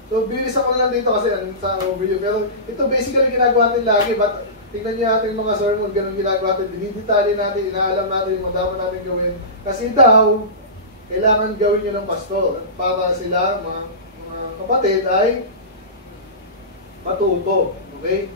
So, bilis ako lang dito kasi sa overview. Pero ito basically ginagawa natin lagi. But tingnan niyo natin mga sermon, ganun ginagawa natin. Dinidetali natin, inaalam natin yung dapat natin gawin. Kasi daw, kailangan gawin nyo ng pastor para sila, mga, mga kapatid, ay matuto. Okay?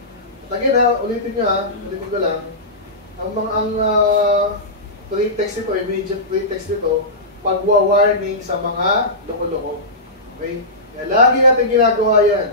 Again ha, ulitin nyo ha, ulitin ko lang. Ang mga ang uh, pretext ito, immediate pretext ito, pagwa-warning sa mga loko-loko. Okay? Kaya lagi natin ginagawa yan.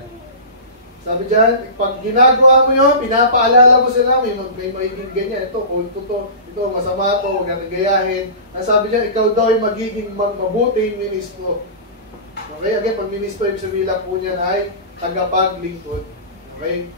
Sabi dyan, pag ginagawa mo yun, pinapaalala mo sila, may, may magiging ganyan. Ito, kulto to, ito, masama to, huwag natin gayahin. Ang sabi dyan, ikaw daw ay magiging mabuting ministro. Okay, again, pag ministro, ibig sabihin lang po niyan ay tagapaglingkod. Okay?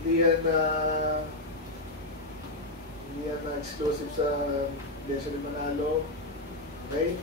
hindi yan uh, hindi yan na exclusive sa ni Manalo. Okay?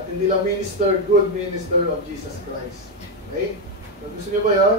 At hindi lang minister, good minister of Jesus Christ. Okay? So, gusto niyo ba yon?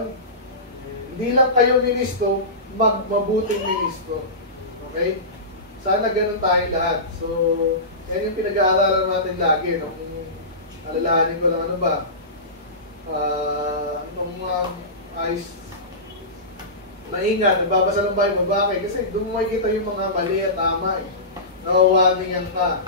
Hindi lang kayo ministro, mag mabuting ministro. Okay? Sana ganun tayo lahat. So, yan yung pinag-aaralan natin lagi. No? Kung alalahanin ko lang ano ba, uh, anong mga ayos maingat, nagbabasa ng Bible. Bakit? Kasi doon mo makikita yung mga mali at tama. Eh. Nawawaningan ka.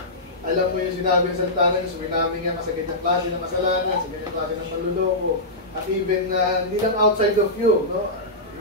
Alam mo yung sinabi ng salita ng Diyos, minamingan ka sa ganyang klase ng kasalanan, sa ganyang klase ng panluloko. At even na uh, hindi lang outside of you, no?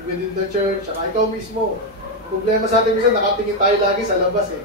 within the church, saka ikaw mismo. Problema sa atin minsan, nakatingin tayo lagi sa labas eh.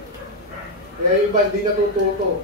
Kaya iba, hindi natututo.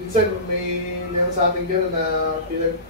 Minsan, may meron sa atin gano'n na pinag,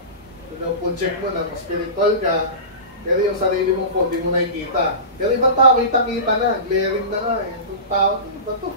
pinag-check mo na spiritual ka, pero yung sarili mong phone, di mo nakikita. Pero ibang tao, kita-kita na, glaring na nga. Eh. Itong tao, ano ba to?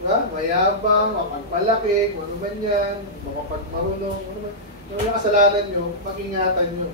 Diba? Mayabang, mapagpalaki, kung ano man yan, makapagmarunong, ano man. Yung mga kasalanan nyo, pakingatan nyo.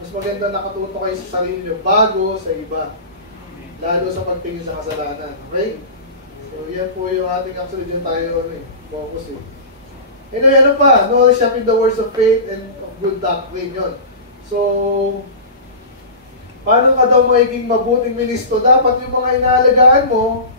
Mas maganda nakatuto kayo sa sarili nyo bago sa iba. Lalo sa pagtingin sa kasalanan. Okay? So, yan po yung ating actually dyan tayo ano, eh, focus eh. Anyway, ano pa? Knowledge in the words of faith and of good doctrine yun. So, paano ka daw magiging mabuting ministro? Dapat yung mga inaalagaan mo,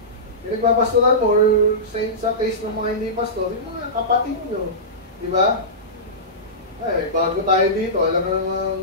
yung nagpapastoran mo, or sa, sa case ng mga hindi pastor, yung mga kapatid nyo. Di ba? Ay, bago tayo dito, alam mo naman,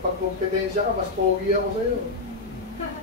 pagkompetensya ka, mas pogi ako sa'yo.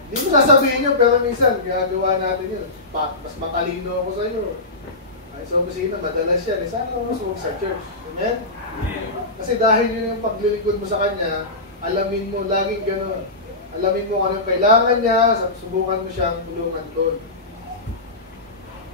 Hindi mo sasabihin yun, pero minsan, gagawa natin yun. Pa, mas matalino ako sa'yo. Ay, sa opisina, madalas yan. Eh, mas huwag sa church. Amen? Kasi dahil yun yung paglilingkod mo sa Kanya, alamin mo, laging gano'n. Alamin mo kung anong kailangan niya, subukan mo siyang tulungan doon.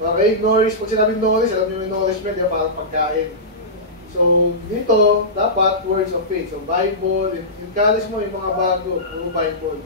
Okay, knowledge, pag sinabing knowledge, alam niyo yung knowledge di ba, parang pagkain. So, dito, dapat words of faith. So, Bible, yung college mo, yung mga bago, puro Bible.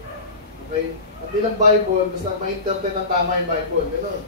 Okay? At di lang Bible, basta ma-interpret ng tama yung Bible. Ganun.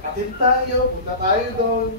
Atin tayo, punta tayo doon.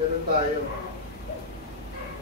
Ganun tayo.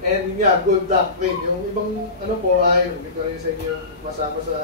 And yun nga, good doctrine. Yung ibang ano po ay, hindi ko rin sa inyo masama sa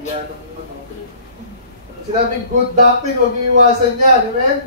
yan ng ano. Sinabing good doctrine, huwag iiwasan yan. Amen?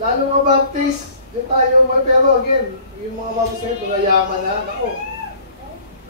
Lalo mga baptist, yun tayo, pero again, yung mga baptist ngayon, mga yaman na, ako,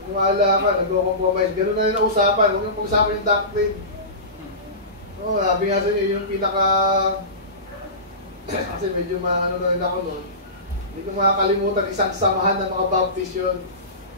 Maniwala ka, nag-compromise. Ganun na rin ang usapan. Huwag yung pag-usapan yung doctrine. Oh, sabi nga sa inyo, yung pinaka... kasi medyo maano na rin ako noon. Hindi ko makakalimutan, isang samahan ng mga Baptist yun.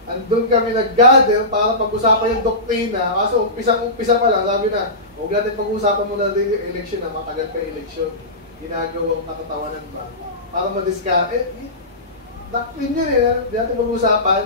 Andun kami nag-gather para pag-usapan yung doktrina. Kaso umpisa-umpisa pa lang, sabi na, huwag natin pag-usapan muna din yung election na matagal pa yung election. Ginagawang nakatawanan ba? Para ma-discuss. Eh, eh, doctrine yun eh. Hindi natin pag-usapan.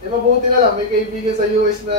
Eh mabuti na lang, may kaibigan sa US na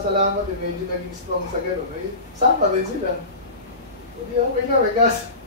salamat eh, medyo naging strong sa gano'n. Eh, sama rin sila. Hindi okay lang eh, kasi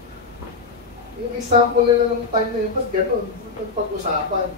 yung example nila ng time na yun, ba't gano'n? Pag-usapan.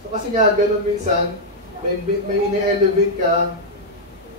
So kasi nga, gano'n minsan, may, may ini-elevate ka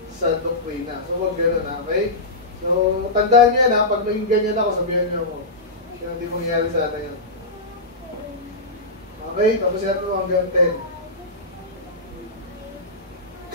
sa doktrina. So wag gano'n, okay? So, tandaan nyo yan ha, pag naging ganyan ako, sabihan nyo ako. Kaya hindi mangyayari sa atin yan. Okay, tapos ito hanggang 10.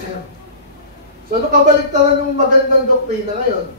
So ano kabaliktaran ng magandang doktrina ngayon?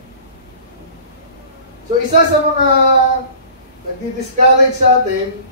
So isa sa mga nagdi-discourage sa atin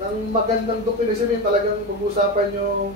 ng magandang doktrina, sabihin talagang mag-usapan nyo,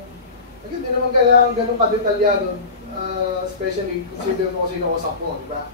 again, hindi naman kailangan ganun kadetalyado, uh, especially consider mo kung sino usap mo, di ba?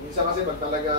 Minsan kasi pag talaga,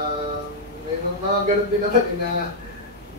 may mga ganun din naman, eh, na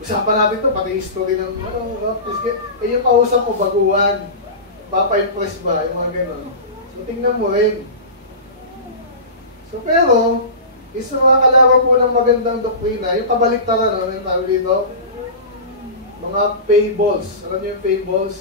usapan natin to pati history ng, ano, eh yung kausap mo, baguhan, Papa-impress ba? Yung mga ganun. So, tingnan mo rin. So, pero, isa mga kalaban po ng magandang doktrina, yung kabaliktaran, ano yung tawag dito? Mga fables. Alam niyo yung fables?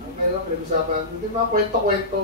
Ang meron, pinag-usapan. Hindi mga kwento-kwento.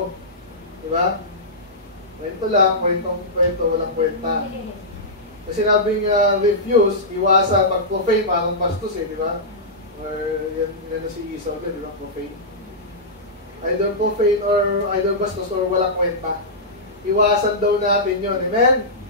Di ba? Kwento lang, kwentong-kwento, walang kwenta. Kasi sinabing uh, refuse, iwasan, pag-profane, parang bastos eh, di ba? Or yan, yan na si Esau di ba? Profane. Either profane or either bastos or walang kwenta. Iwasan daw natin yon Amen?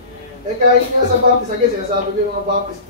Eh kahit nga sa Baptist, again, sinasabi ko yung mga Baptist,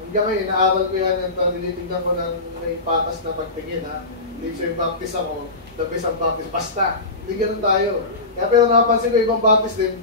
hanggang ngayon, inaaral ko yan at tinitignan ko ng may patas na pagtingin, ha? Hindi so yung Baptist ako, the best ang Baptist, basta. Hindi ganun tayo. Kaya pero napansin ko ibang Baptist din,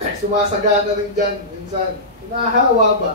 sumasagana rin dyan, minsan. Nahahawa ba?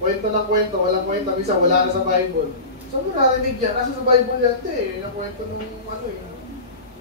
Kwento ng kwento, walang kwento, minsan wala na sa Bible. Saan mo narinig yan? Nasa sa Bible yan, hindi eh. Nakwento ng ano eh.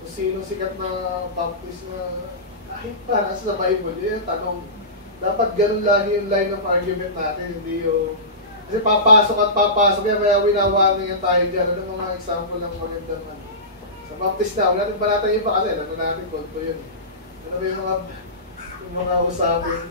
Kung sino sikat na baptist na kahit pa nasa sa Bible. Yan tanong. Dapat ganun lagi yung line of argument natin, hindi yung kasi papasok at papasok yan, kaya winawarning yan tayo dyan. Ano mga example ng magandang ano. Sa Baptist na, wala natin yung iba kasi, alam natin kung ito yun. Ano ba yung mga, yung mga usapin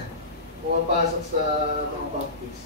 pumapasok sa mga Baptist.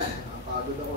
Pagod ako.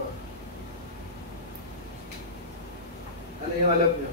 Ano yung alam nyo?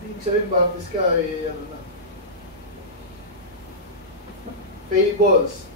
Ibig sabihin, Baptist ka, eh, ano na. Fables.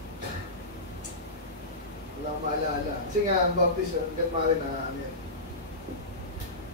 Wala akong maalala. Kasi nga, ang Baptist, hanggat maaari na, ano yan.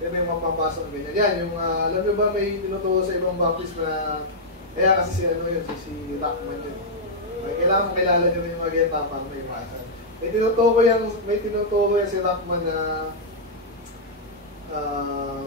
Kaya may mapapasok na ganyan. Yan, yung, uh, alam nyo ba, may tinuturo sa ibang Baptist na, kaya kasi si, ano yun, si, si Rockman yun. May kailangan mo kilala nyo yung mga geta para may iwasan. May tinuturo yan, may tinuturo yan si Rockman na uh,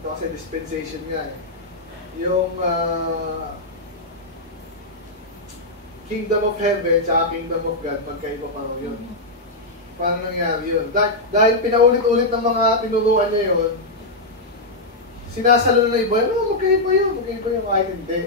ito kasi dispensation nga eh. Yung uh, Kingdom of Heaven at Kingdom of God, magkaiba pa rin yun. Paano nangyari yun? Dahil, dahil pinaulit-ulit ng mga tinuruan niya yun, sinasalo na iba, ano, magkaiba yun, magkaiba yun, kahit hindi.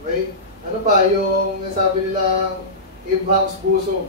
Okay? Ano pa, yung sabi nila Abraham's bosom.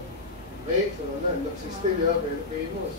Okay? So, ano, look system, ba? Very famous.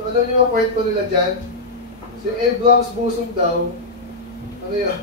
So, alam niyo ang kwento nila dyan? Si Abraham's bosom daw, ano yun?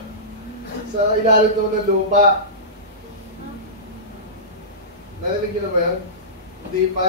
sa ilalim daw ng lupa. Narinig niyo na ba yan? Hindi pa?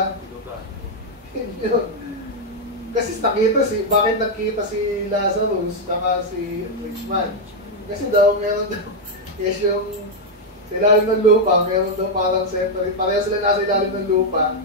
Yun. Kasi nakita si, bakit nakita si Lazarus saka si Richman? Kasi daw meron daw, yes yung sa ilalim ng lupa, meron daw parang separate, pareho sila nasa ilalim ng lupa,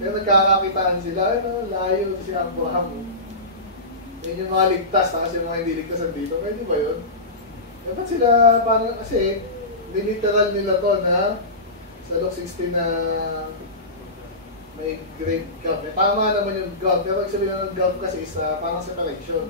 pero nagkakakitaan sila, ano, layo si Abraham. Yun yung mga ligtas, tapos yung mga hindi ligtas dito, pwede ba yun? Dapat sila parang, kasi, literal nila to na sa Luke 16 na may great gulf. Eh, tama naman yung gulf, pero sabihin ng gulf kasi is uh, parang separation.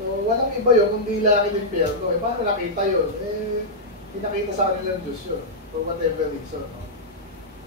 So, walang iba yun, kundi langit ng impyerno. Eh, paano nakita yun? Eh, pinakita sa kanila ng Diyos yun. For whatever reason. No?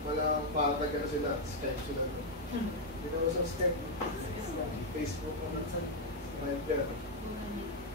Walang parang gano'n sila, Skype sila. No? Hindi na sa Skype. Facebook naman sa Viber.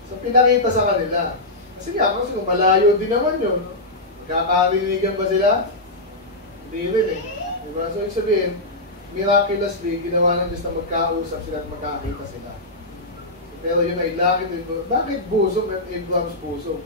So, pinakita sa kanila. Kasi nga, kasi kung malayo din naman yun, no? Magkakarinigan ba sila? Hindi rin eh. Diba? So, ibig sabihin, miraculously, ginawa ng Diyos na magkausap sila at magkakita sila. So, pero yun ay din. Bakit busog at Abraham's busog?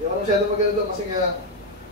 Hindi ako masyado magano doon kasi nga,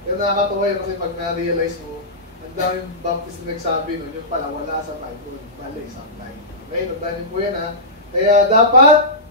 yung nakakatawa yun kasi pag na-realize mo, ang daming baptist na nagsabi nun, yung pala wala sa Bible. Bali, supply. Okay, nagdanin po yan ha. Kaya dapat,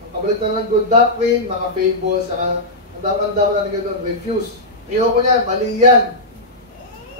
ang kabalitan ng good doctrine, mga fables, saka ang dapat, ang dapat natin gano'n, refuse. Ayoko niyan, mali yan.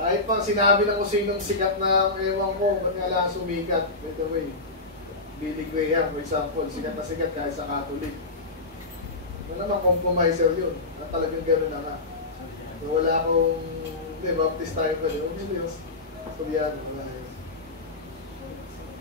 Kahit pang sinabi ng kung sinong sikat na ewan ko, ba't nga lang sumikat? By the way, Billy Graham, for example, sikat na sikat kahit sa Catholic. Ano naman, compromiser yun. At talagang gano'n na nga. So, wala akong, hindi, baptist tayo pa yun. Hindi, Diyos. Yan, wala yun.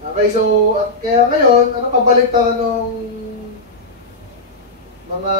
Okay, so, at kaya ngayon, ano kabaliktaran nung mga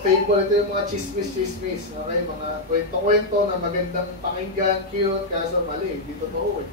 fable, ito yung mga chismis-chismis, okay, mga kwento-kwento na magandang pakinggan, cute, kaso mali, hindi totoo eh.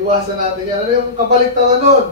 Iwasan natin yan. Ano yung kabaliktaran nun?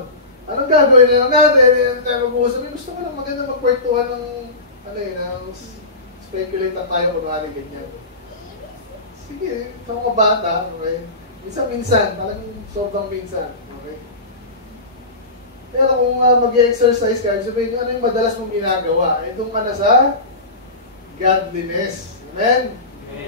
Anong gagawin nila natin? Yung tayo mag-uusap, gusto ko lang maganda magkwentuhan ng, ano yun, ng speculate lang tayo kunwari ganyan. Sige, ito mga bata, okay? Minsan-minsan, talagang sobrang minsan? Pero kung uh, mag-exercise ka, sabihin nyo, ano yung madalas mong ginagawa? Eh, doon ka na sa godliness. Amen?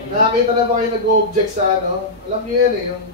Nakakita na ba kayo nag-object sa ano? Alam niyo yan eh, yung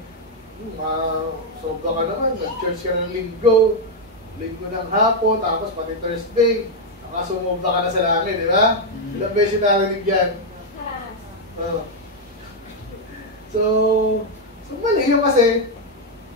uh, sobra ka naman, nag-church ka ng linggo, linggo ng hapon, tapos pati Thursday, nakasumobra ka na sa langit, di ba? Ilang beses narinig yan? Oh. So, so mali yung kasi,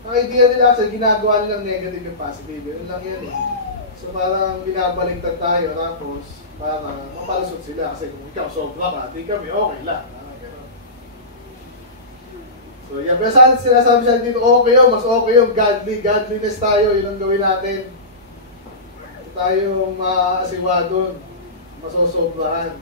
ang idea nila sa ginagawa nilang negative yung positive. Yun lang yan eh. So parang binabaliktad tayo tapos para mapalusot sila kasi kung ikaw sobra ka, di kami okay lang. So yan, pero saan sinasabi siya dito, okay yun, mas okay yung godly, godliness tayo, yun ang gawin natin. Hindi tayo maasiwa doon, masosobrahan.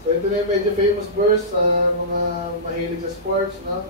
So ito na yung medyo famous verse sa mga mahilig sa sports, no?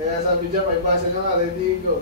Kaya sabi dyan, may basa nyo nga, ready, go.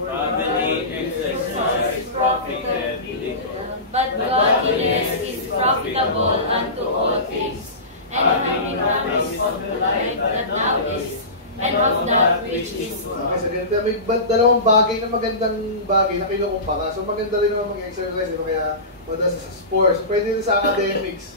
Bodily exercise profited little, But godliness is profitable unto all things, and having promise of the life that now is, and of that which is to Okay, so come. ganito, may dalawang bagay na magandang bagay na kinukumpara. So maganda rin naman mag-exercise, diba? kaya wala sa sports. Pwede rin sa academics.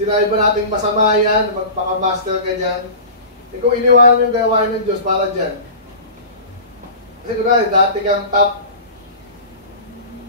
Sinabi ba natin masama yan, magpaka-master ka dyan? Eh kung iniwanan yung gawain ng Diyos, para dyan. Kasi kunwari, dati kang top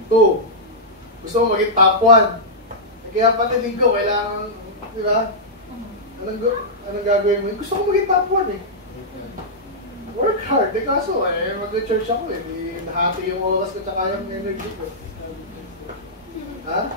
2. Gusto mo maging top 1. Kaya pati linggo, kailangan, di ba? Anong, anong gagawin mo? Gusto ko maging top 1 eh. Work hard. Eh kaso, eh, mag-church ako eh. Di, nahati yung oras ko tsaka yung energy ko. Ha?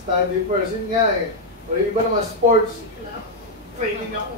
Study first. Yun nga eh. O yung iba naman, sports. Training ako.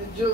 Medyo,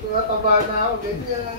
tumataba na ako. Ganyan.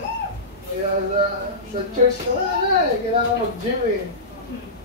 Kaya sa, sa church, wala na eh. Kailangan mag-gym eh.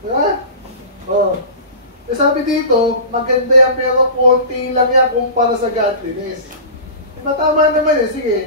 Diba? Oh. Eh, sabi dito, maganda yan pero konti lang yan kumpara sa godliness. Diba tama naman eh, sige.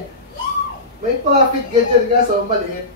May profit ka dyan nga, so maliit.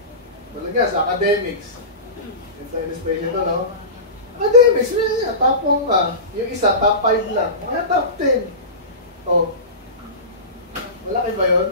Wala nga, sa academics. Yung sa illustration to, no? Academics, yun nga, top 1 ka. Yung isa, top 5 lang. Mga top 10. Oh. Malaki ba yun?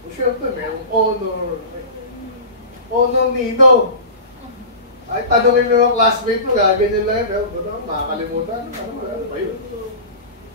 O syempre, mayroong honor. Honor nino. Ay, tanongin mo yung classmate mo, gaganyan lang yun. Pero, ano, makakalimutan. Ano, ano ba yun?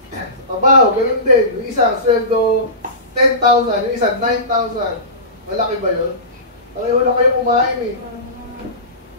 Sa trabaho, ganun din. Yung isa, sweldo 10,000. Yung isa, 9,000. Malaki ba yun? Pareho lang kayo kumain eh.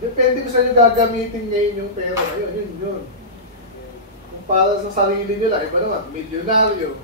Depende kung saan nyo gagamitin ngayon yung pera. Ayun, yun, yun. Kung para sa sarili lang, iba naman, milyonaryo.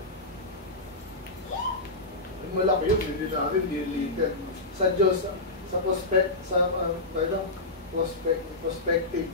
Yung malaki yun, milyonaryo, lilitin. Sa Diyos, sa prospect, sa, uh, ano, prospect, perspective.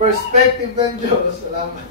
Perspective ng Diyos, salamat.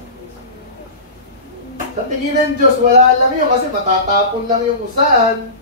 Sa tingin ng Diyos, wala lang yun kasi matatapon lang yung usahan.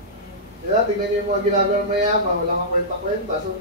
Diba? Tingnan niyo yung mga ginagawa ng mayaman, wala kang kwenta-kwenta. So,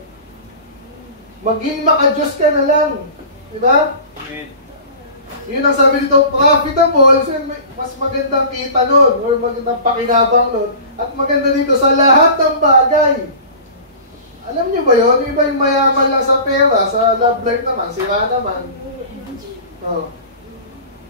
maging maka-Diyos ka na lang. Diba? Amen. Yun ang sabi dito, profitable, so may mas magandang kita nun, or magandang pakinabang nun, at maganda dito sa lahat ng bagay. Alam niyo ba yun? Yung iba yung mayaman lang sa pera, sa love life naman, sira naman. Oh.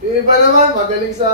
Yung iba naman, magaling sa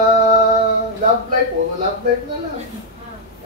love life, puro love life na lang.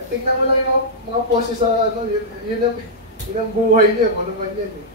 Tingnan mo lang yung mga, mga poses sa ano, yun, yun, ang, yun ang buhay niyo, ano man yan eh.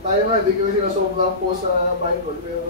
Tayo nga, hindi ko sinasobrang po sa Bible, pero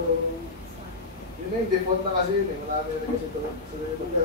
yun na yung default na kasi yun eh. Marami na kasi ito.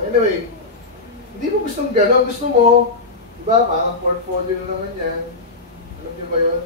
Anyway, hindi mo gustong gano'n. Gusto mo, di ba, parang portfolio na naman yan. Alam niyo ba yun?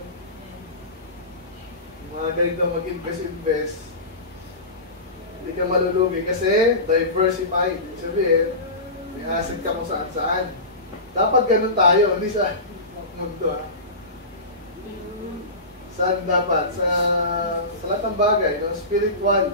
Yung mga galing mag-invest-invest, hindi ka malulugi kasi diversified. Ibig sabihin, may asset ka kung saan-saan. Dapat ganun tayo, hindi sa mundo ah. Saan dapat? Sa, sa lahat ng bagay, no? spiritual.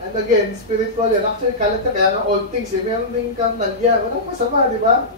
And again, spiritual yan. Actually, kalat ka, kaya nga all things, eh. meron din kang nagya. Walang masama, di ba?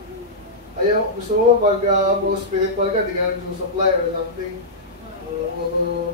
Kaya gusto mo, pag uh, mo spiritual ka, di ka nagsusupply or something.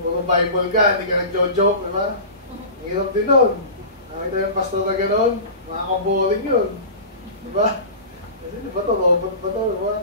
Puro Bible ka, hindi ka nagjo-joke, di ba? Ang hirap din nun. Nakita yung pastor na gano'n, makaka-boring yun. Di ba? Kasi di ba to, robot ba to, di ba?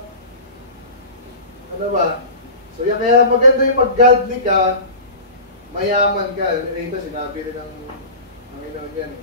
Ano ba? So yan, kaya maganda yung pag-godly ka, mayaman ka. Ito, sinabi rin ng Panginoon yan. Eh.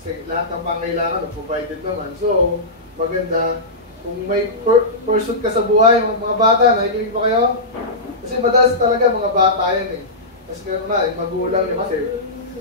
Kasi lahat ng pangailangan, provided naman. So, maganda, kung may per- pursuit ka sa buhay, mga, mga bata, nakikinig ba kayo? Kasi madalas talaga mga bata yan eh. Kasi kaya nga, yung magulang nyo kasi,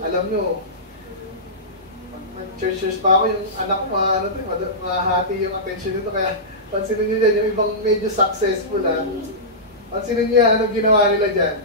alam nyo, church-church pa ako, yung anak ko, ano to, mad- mahati yung attention nito, kaya pansinin nyo dyan, yung ibang medyo successful ah. Pansinin nyo yan, anong ginawa nila dyan?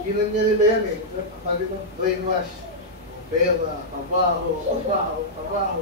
Ginan nyo nila yan eh. Sabi ko, brainwash. Pera, trabaho, trabaho, trabaho.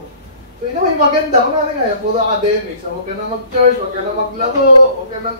So, yun naman yung maganda. Kung ano nga puro academics. So, huwag ka na mag-church, huwag ka na maglaro, huwag ka na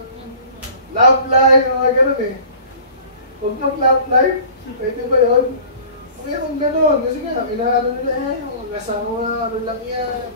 love life, mga ganun eh. Huwag mag-love life. Pwede ba yun? Mayroong ganun. Kasi nga, inaano nila, eh, yung mag-asawa, ano lang yan.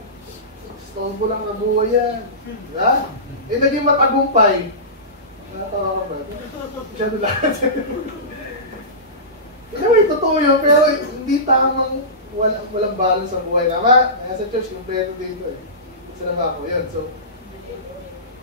Storbo lang na buhay yan. Diba? Eh, naging matagumpay. Natawa ka ba? Masyado lahat. Anyway, totoo yun, pero hindi tamang wala, walang balance sa buhay. Tama? Kaya sa church, kompleto dito eh. Sa ako, yun. So,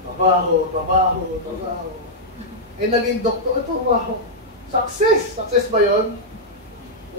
trabaho, trabaho, trabaho. Eh, naging doktor, ito, wow. Success! Success ba yun?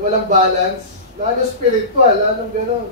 Walang balance. Lalo spiritual, lalo gano'n.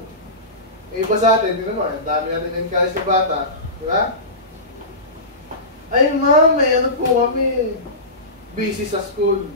Eh, iba sa atin, hindi naman, ang dami natin encourage na bata. Di ba? Ay, ma'am, may ano po kami. Busy sa school.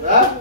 Diba?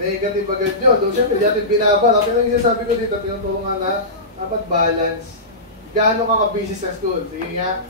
Negative agad yun. Doon siyempre, di natin binaba. Pero yung sinasabi ko dito, tinutulungan na dapat balance. Gaano ka ka-busy sa school? Sige nga.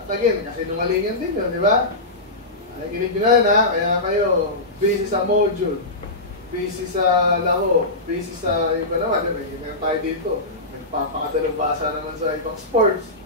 At again, kasi nungalingan din yun, di ba? Nakikinig nyo na na, kaya kayo busy sa module, busy sa laro, busy sa iba naman, di ba? Tayo dito. Nagpapakadalong basa naman sa ibang sports.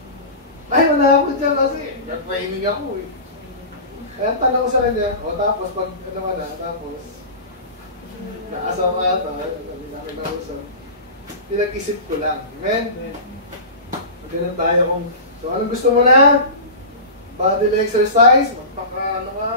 Ay, wala ako dyan kasi nag-training ako eh. Kaya tanong sa kanya, o tapos pag ano ka na, tapos naasama ka ata, sabi na usap. Pinag-isip ko lang. Amen? Ganun tayo kung, so anong gusto mo na? Body exercise, magpaka, ano ka,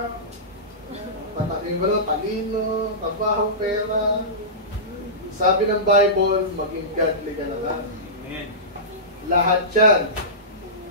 pataking ba lang, talino, trabaho, pera. Sabi ng Bible, maging godly ka na lang. Amen. Lahat yan.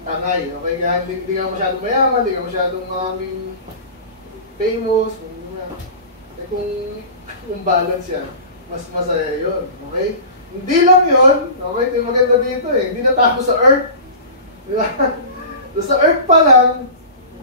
Tangay. Okay, kaya hindi, hindi ka masyadong mayaman, hindi ka masyadong maraming famous. Kung, eh, kung, kung balance yan, mas masaya yun. Okay? Hindi lang yun. Okay, ito yung maganda dito eh. Hindi natapos sa earth. Di ba? Sa earth pa lang,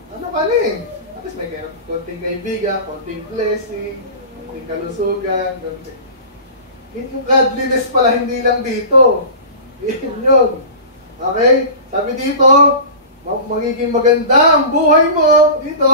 ano ka na eh. At least may konting kaibigan, konting blessing, konting kalusugan, konting... Yung godliness pala hindi lang dito. Yun yun. Okay? Sabi dito, ma- magiging maganda ang buhay mo dito.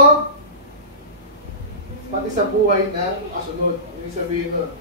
Pati sa buhay na kasunod. Ano yung sabihin nun?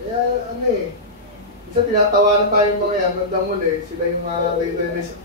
Kaya ano eh, isa tinatawanan tayo yung mga yan, nandang muli, sila yung mga laylanis.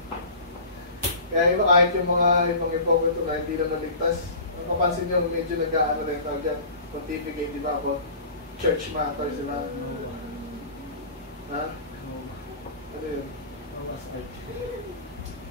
Kaya iba kahit yung mga ibang ipokrito na hindi naman ligtas, mapapansin nyo medyo nag-ano rin tawag yan, pontificate, di ba, about church matters, di ba? Ha? Ano yun?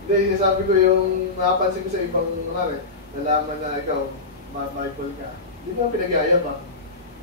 Hindi, sabi ko yung napansin ko sa ibang kunwari, nalaman na ikaw, ma Bible ka. Di ba pinag-aya ba?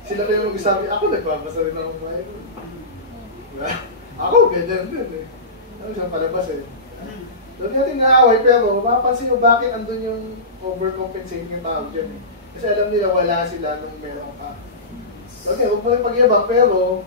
Sila kayo mag-sabi, ako nagbabasa rin ng Bible. Ako, ganyan din eh. Ano siyang palabas eh. Doon natin naaway, pero mapapansin mo bakit andun yung overcompensating yung tao dyan eh. Kasi alam nila wala sila nung meron ka. Okay, huwag mo lang pag-iabang, pero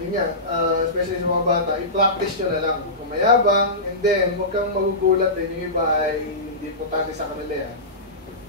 yun nga, uh, especially sa mga bata, i-practice nyo na lang. Kung mayabang, and then, huwag kang magugulat din yung iba ay hindi importante sa kanila yan.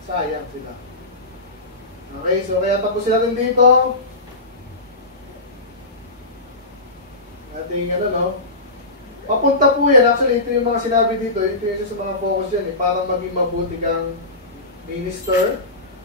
Sayang sila. Okay, so kaya tapos sila rin dito. Ating ano, no? Papunta po yan. Actually, ito yung mga sinabi dito. Ito yung sa mga focus yan eh. Para maging mabuti kang minister.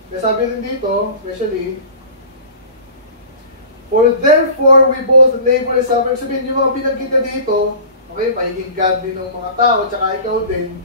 Kaya sabi rin dito, especially, For therefore, we both labor and suffer. Sabihin, yung mga pinagkit na dito, okay, pahiging God din ng mga tao, tsaka ikaw din.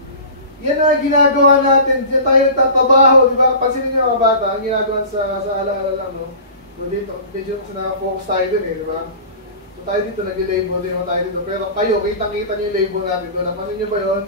Yan ang ginagawa natin. Diyan tayo nagtatrabaho, di ba? Pansinin niyo mga bata, ang ginagawa sa, sa alaala no? So dito, medyo kasi na-focus tayo din eh, di ba? So tayo dito, nag-label din tayo dito. Pero kayo, kitang-kita niyo yung label natin doon. Napansin niyo ba yon?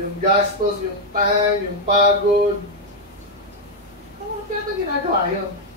Yung gastos, yung time, yung pagod. Ano kaya ginagawa yun?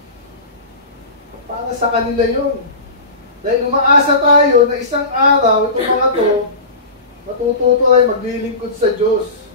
Para sa kanila yun. Dahil umaasa tayo na isang araw, itong mga to, matututo tayo maglilingkod sa Diyos.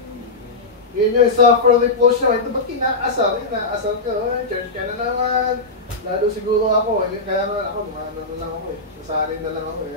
Yun yung suffer repulse nyo. Ito ba't kinaasar? Kinaasar ka, oh, church ka na naman. Lalo siguro ako, eh, kaya na ako, ano na lang ako eh. Nasanay na lang ako eh.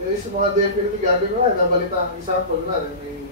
Kaya sa mga definitely gagawin ko nabalita ang example na, may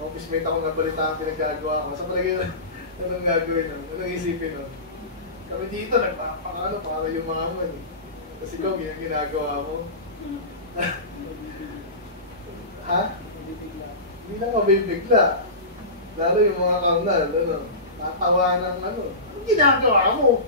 office mate ako nabalita ang pinagagawa ko. Sa palagay na, anong gagawin nun? Anong isipin nun? Kami dito, nagpapakano, para yung mga man. Kasi ikaw, yung ginagawa mo. ha? Hindi lang mabibigla. Lalo yung mga karnal, ano, natawa ng ano. Ang ginagawa mo?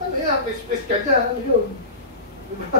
Ano yan? Pes-pes ka dyan. Ano yun? Diba?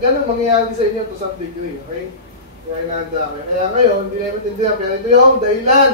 Ganun, mangyayari sa inyo to some degree, okay? Kaya inanda kayo. Kaya ngayon, hindi namin tindihan, pero ito yung dahilan.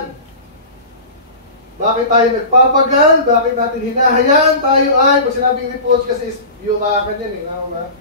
Bakit tayo nagpapagal? Bakit natin hinahayaan tayo ay, pag sinabing reproach kasi is yurakan yan eh, nga ba?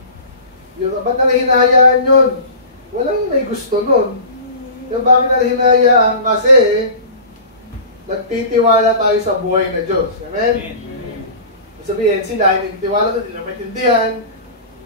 Yura, ba't na hinahayaan yun? Walang may gusto nun. Yung bakit na hinahayaan kasi nagtitiwala tayo sa buhay na Diyos. Amen? Amen. Sabihin, sila, hindi nagtitiwala doon, hindi na maintindihan.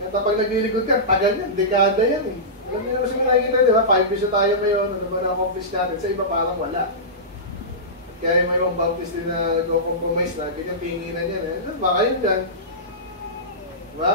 At pag nagliligod ka, tagal yan, dekada yan eh. Alam niyo naman sa nakikita, di ba? Five years na tayo ngayon, ano ba na-accomplish natin? Sa iba parang wala. Kaya may mga Baptist din na nag-compromise na, ganyan tinginan yan eh. Ano ba kayo dyan? Diba?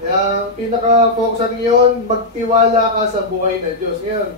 Kaya pinaka-focus yun, magtiwala ka sa buhay na Diyos. Ngayon,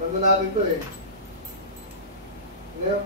alam natin to eh. Ngayon,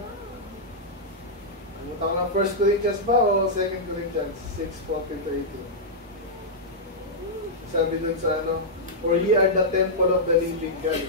Pumunta ko ng 1 Corinthians ba o 2 Corinthians 6, 14 to 18? Sabi dun sa ano, For ye are the temple of the living God.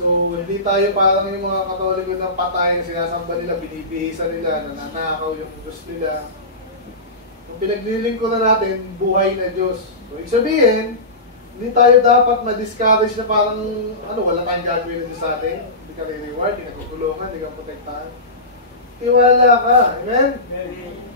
So, hindi tayo parang yung mga katoliko na patay na sinasamba nila, binibihisa nila, nananakaw yung Diyos nila. Kung pinaglilingkuran natin, buhay na Diyos. So, ibig sabihin, hindi tayo dapat ma-discourage na parang, ano, wala tayong gagawin na sa atin. Hindi ka re-reward, hindi ka tutulungan, hindi ka protektahan. Tiwala ka. Amen? Amen.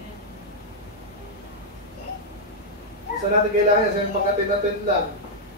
Isa natin kailangan sa pagkatin-atin lang.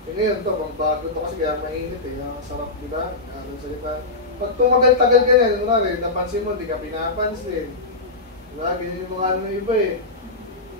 E ngayon to, pang bago to kasi kaya mainit eh. Ang sarap, di ba? Anong salita. Pag tumagal-tagal ka yan, ano na napansin mo, hindi ka pinapansin. Di ba? Ganyan yung mga ano iba eh.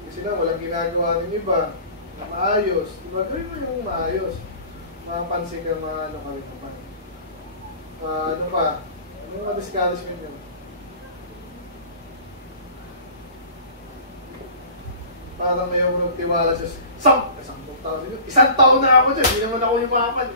Kasi lang, walang ginagawa din iba. Na maayos. Di ba? Gawin mo yung maayos. Mapansin ka mga ano kami pa. Uh, ano pa? Ano yung discouragement yun? Parang ayaw mo nagtiwala sa sam, sampung taon. Isang taon na ako dyan, hindi naman ako yumapan.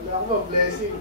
Wala ko blessing.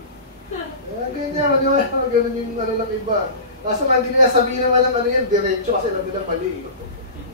Kaya ganyan, ano, ganun yung ano ng iba. Kaso nga hindi nila sabihin naman ng ano yan, diretso kasi alam nila mali. eh.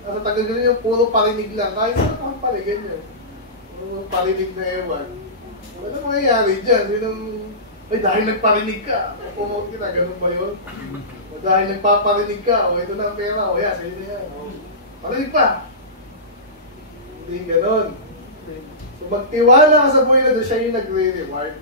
Kaso tagal nila yung puro parinig lang. Kahit saan kang parinig yun. Puro parinig na ewan. Wala mangyayari dyan. Yun ang, ay dahil nagparinig ka. Pumunta kita, ganun ba yun? O dahil nagpaparinig ka, o ito na ang pera, o yan, sa'yo na yan. O, parinig pa. Hindi ganun. So magtiwala ka sa buhay na siya yung nagre-reward.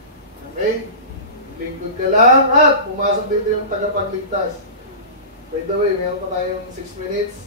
Okay? Lingkod ka lang at pumasok dito yung tagapagligtas. By the way, meron pa tayong 6 minutes.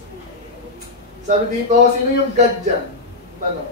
Sabi dito, sino yung God dyan? Tanong.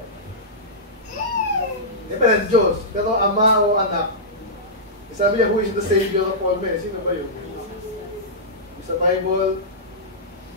Pero Diyos. Pero ama o anak. Sabi niya, who is the Savior of all men? Sino ba yun? Sa Bible,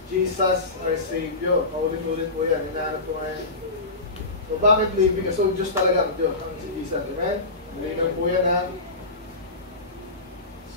Jesus our Savior. Paulit-ulit po yan. Hinahanap ko ngayon. So, bakit living? So, Diyos talaga ang Diyos. Ang si Jesus. Amen? Hindi po yan ha.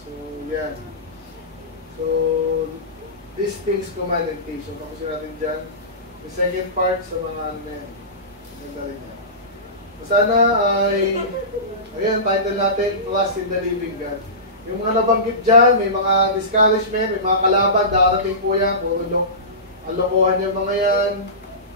So, yan. So, these things command and teach. So, tapusin natin dyan. The second part sa mga ano na yan. Ganda rin yan. So, sana ay, ayan, title natin, Trust in the Living God. Yung mga nabanggit dyan, may mga discouragement, may mga kalaban, darating po yan, puro lo, alokohan yung mga yan,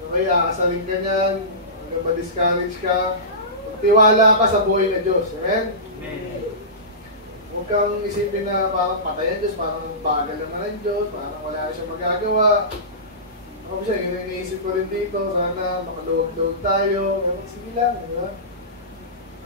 okay, aasarin ka niyan, hanggang ma-discourage ka, tiwala ka sa buhay na Diyos. Amen? Huwag kang isipin na parang patay ang Diyos, parang bagal lang na ng Diyos, parang wala siyang magagawa. Ako siya, yun yung iniisip ko rin dito, sana makaluwag-luwag tayo. Sige lang, di ba?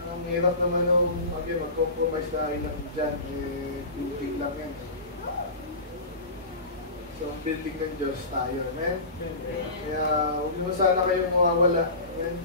Ang hirap naman nung, again, mag-compromise dahil lang dyan, eh, building lang yan. So, ang building ng Diyos tayo, amen? Kaya, huwag mo sana kayong mawawala. Amen?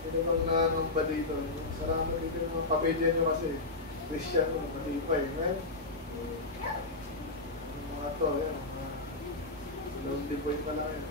Sino bang nangamba dito? Salamat dito yung mga pamilya nyo kasi. Christian mo, matipay, amen? Yung mga to, yan. Lonely boy pala yan.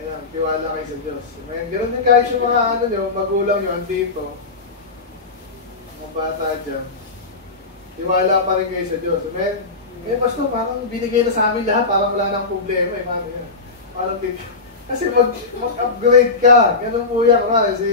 Ayan, tiwala kayo sa Diyos. Amen? Ganun din kahit yung mga ano nyo, magulang nyo, andito. Mga bata dyan. Tiwala pa rin kayo sa Diyos. Amen? Eh, basta parang binigay na sa amin lahat, parang wala nang problema eh. Paano yan? Parang tip. Kasi mag, mag-upgrade ka. Ganun po yan. Kumari, si...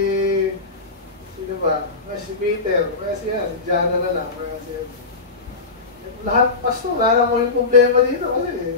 Sino ba? Ah, Si Peter. Kaya siya, si Jana na lang. Kaya siya. Lahat, pasto, wala nang yung problema dito kasi eh.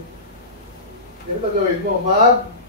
Ano ba gawin mo? Mag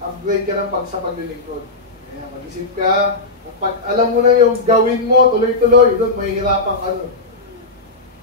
upgrade ka ng pag sa paglilingkod. Kaya mag-isip ka, pag alam mo na yung gawin mo, tuloy-tuloy, doon mahihirapan ka nun.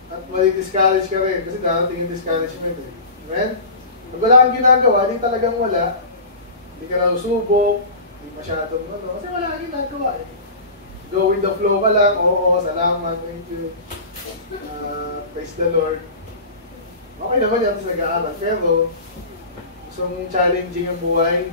At may-discourage ka rin, kasi darating yung discouragement eh. Amen? Pag wala kang ginagawa, di talagang wala. Hindi ka na usubok, hindi masyadong ano, kasi wala kang ginagawa eh. Go with the flow ka lang, oo, salamat, thank you. Uh, praise the Lord. Okay naman yan sa nag-aaral, pero gusto mong challenging ang buhay,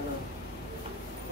ano,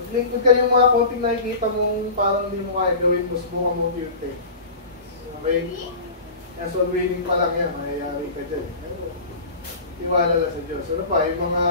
maglingkod ka yung mga konting nakikita mong parang hindi mo kaya gawin mo, subukan mo unti Okay? As on winning pa lang yan, mayayari ka dyan. Pero, tiwala lang sa Diyos. Ano pa, yung mga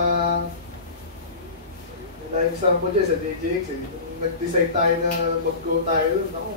yung like example dyan sa DJX, eh, nag-decide tayo na mag-go tayo doon, ako,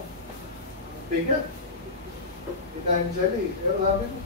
bigat. Financially. Pero sabi ko,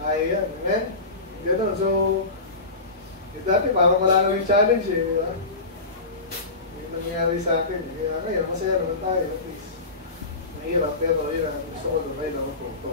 kaya yan. Amen? Ganun. So, eh, dati parang wala na yung challenge eh. Di ba? Yung nangyayari sa atin. Kaya ngayon, masaya naman tayo. At least, mahirap. Pero yun, ang gusto ko doon. Kaya ako to.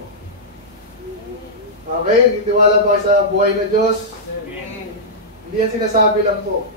Okay, nagtitiwala kayo sa buhay na Diyos? Hindi yan sinasabi lang po.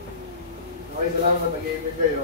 Okay, salamat. Nag-aiming kayo.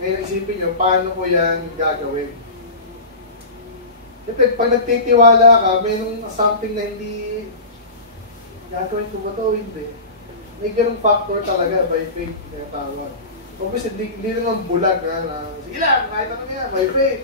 Ngayon, isipin nyo, paano ko yan gagawin? Siyempre, pag nagtitiwala ka, may nung something na hindi gagawin ko ba ito? Hindi. May ganung factor talaga by faith na tawag. Obviously, hindi, hindi naman bulag ha, na, sige lang, kahit ano yan, by faith.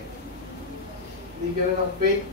Hindi ganun ang faith.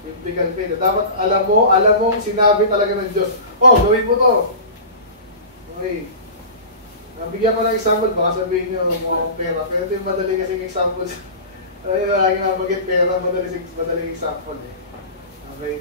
Biblical faith. Dapat alam mo, alam mo, sinabi talaga ng Diyos, oh, gawin mo to. Okay. Nabigyan ko ng example, baka sabihin nyo, mo pera. Pero ito yung madali kasing example. Ay, lagi na magiging pera, madali, madaling example eh. Okay.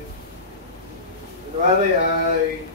Kunwari ay,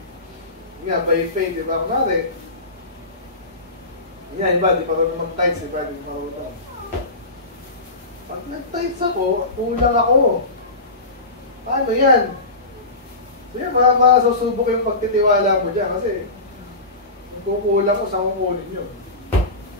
nga, by faith, di ba? Kunwari, yan, iba, di pa mag-tights, iba, di pa rin Pag nag-tights ako, kulang ako. Paano yan? So yan, mga masusubok yung pagtitiwala mo dyan kasi kukulang ko sa kukunin yun.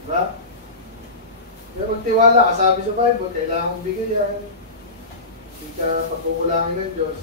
Diba? Pero pag tiwala ka, sabi sa Bible, kailangan kong bigyan yan. Hindi ka pagkukulangin ng Diyos.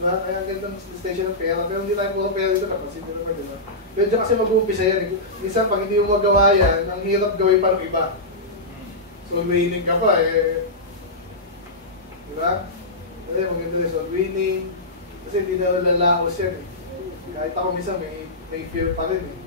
Diba? Kaya ganda ng station ng pera. Pero hindi tayo puro pera dito. Napansin nyo naman, di ba? Dyan kasi mag-uumpisa yan. eh. Minsan pag hindi mo magawa yan, ang hirap gawin para iba. So, winning ka pa eh. Di ba? Kasi maganda rin. So, winning. Kasi hindi na lalaos yan eh. Kahit ako minsan may, may fear pa rin eh.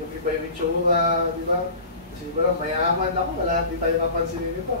Yung iba yung itsura, di ba? Kasi iba lang, mayaman ako, wala, hindi tayo kapansinin nito.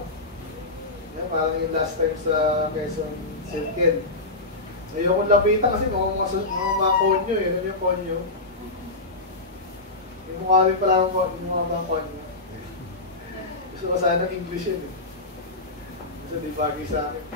Yan, parang yung last time sa Quezon Circle. Ayokong lapitan kasi mga mga, mga, mga konyo eh. Ano yung konyo? Yung mukha rin pala ang konyo, yung mga mga konyo. Gusto ko sana ng English yun eh. Kasi di bagay sa akin.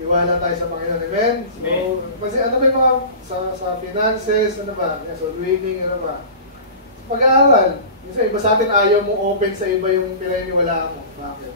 Iwala tayo sa Panginoon. Amen? So, kasi ano ba yung mga sa, sa finances, ano ba? Yan, so winning, ano ba? Sa pag-aaral. Kasi iba sa atin ayaw mo open sa iba yung pinaniniwala mo. Bakit?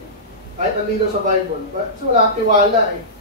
Kahit ang lino sa Bible. Kasi wala kang tiwala eh.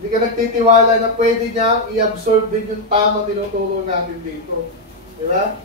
Hindi ka nagtitiwala na pwede niya i-absorb din yung tamang tinuturo natin dito. Di ba?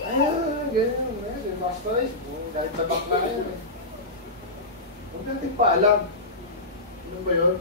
Ayan, ganyan. Ganyan, masterized. Oh, Kahit sa bakla yan eh. Huwag natin paalam. Ano ba yun?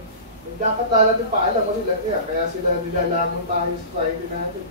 Dapat natin paalam kasi kaya, kaya sila nilalamon tayo sa society natin.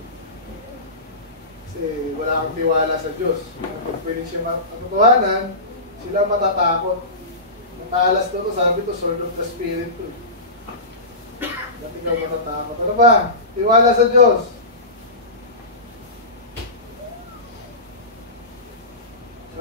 Kasi wala kang tiwala sa Diyos. Kung pwede siya matutuhanan, sila matatakot. Matalas to, to sabi to, sword of the spirit to. Ba't ikaw matatakot? Ano ba? Tiwala sa Diyos.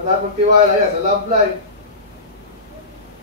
Wala kang tiwala yan, sa love life.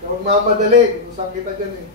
Huwag mamadali, kung saan kita dyan eh.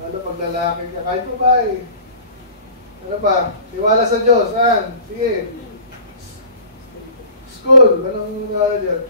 Lalo pag lalaki ka, kahit babae. Ano ba? Tiwala sa Diyos, saan? Sige. School, anong tiwala dyan?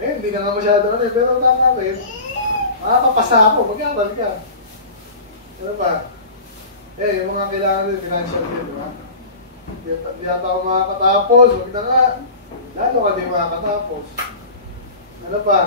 Eh, hindi na nga masyado ano eh, pero tama rin. Makakapasa ako, mag-aaral ka. Ano ba? Eh, yung mga kailangan din, financial din, di ba? Di di yata ako makakatapos, wag na nga. Lalo ka din makakatapos. Ano pa?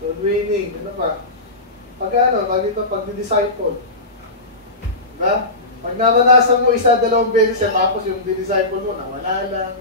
So, winning, ano pa? Pag ano, pag ito, pag disciple Diba? Pag naranasan mo isa, dalawang beses, tapos yung disciple mo, nawala lang.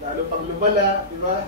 Lalo pang lumala, di ba?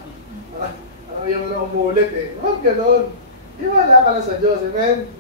Parang, yung ano, umulit eh. Huwag ganun. Di wala ka na sa Diyos, amen?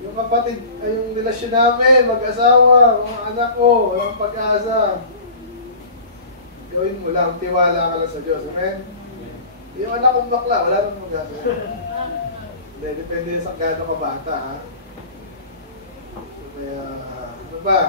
Yung kapatid, ay yung relasyon namin, mag-asawa, mga anak ko, walang pag-asa. Gawin mo lang, tiwala ka lang sa Diyos, amen? Yung anak kong bakla, wala nang mag-asa. Hindi, depende sa gaano ka bata, ha? So, kaya, ah, ano ba?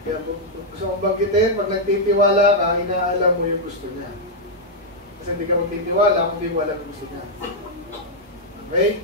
Kaya kung gusto mong banggitin, pag nagtitiwala ka, inaalam mo yung gusto niya. Kasi hindi ka magtitiwala kung hindi mo alam yung gusto niya. Okay?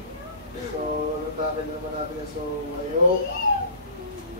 So, natakil naman natin. So, I hope.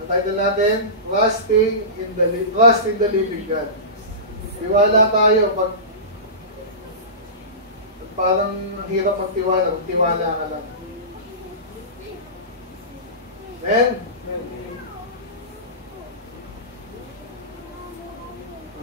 Ang natin, Trusting in the, Trust in the Living God. Tiwala tayo pag parang ang hirap magtiwala, kung tiwala ka lang. Amen?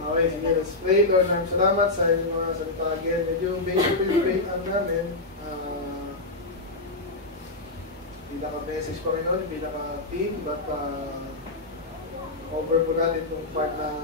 Okay, sige, let's pray. Lord, maraming salamat sa inyong mga salita again. Medyo basic yung faith ano namin. Uh, pinaka-message pa rin nun, pinaka-team, but uh, over po natin itong part na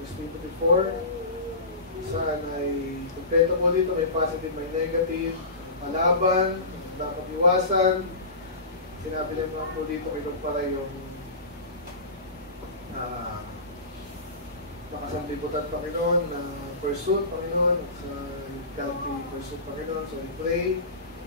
verse 24. Saan ay konkreto po dito, may positive, may negative, palaban, dapat iwasan. Sinabi naman po dito kay Lord para yung uh, makasanlibutan Panginoon na pursuit Panginoon at sa godly pursuit Panginoon. So I pray,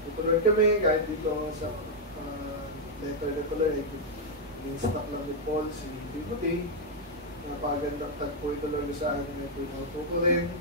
ituloy kami kahit dito sa uh, letter na tuloy, in-stock lang ni Paul si Timothy. Napakagandang tagpo ito Lord sa amin na pinaututo rin.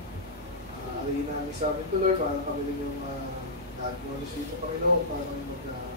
Uh, Arihin namin sa amin ito Lord para kami rin yung uh, acknowledge dito Panginoon para mag uh,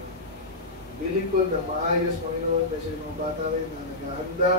bilingkod na maayos Panginoon yung mga bata rin na naghahanda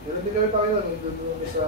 Ganun din kami, Panginoon, nung doon kami sa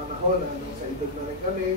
panahon, ano, sa edad na rin kami.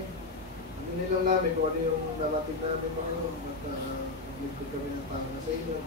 Ano nilang namin kung ano yung narating namin, Panginoon, at uh, maglingkod kami ng para sa inyo.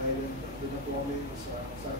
Dahil doon na po kami sa sa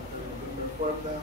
perform na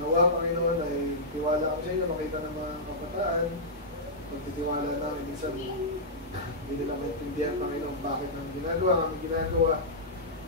nawa, Panginoon, ay tiwala kami sa inyo, makita ng mga kabataan, pagtitiwala namin, minsan hindi nila maintindihan, Panginoon, bakit namin ginagawa, kami ginagawa.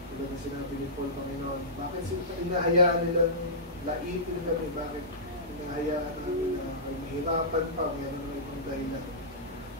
Tulad ng sinabi ni Paul, Panginoon, bakit sila inahayaan nilang laitin kami, bakit inahayaan namin na kami nahihirapan pa, meron ng ibang dahilan.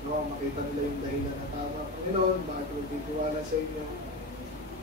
No, makita nila yung dahilan na tama, Panginoon, bakit titiwala sa inyo?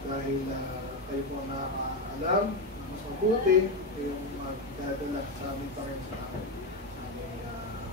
Dahil ah, kayo po nakakaalam na mas mabuti, kayong magdadala sa amin pa rin sa amin. Sa aming uh,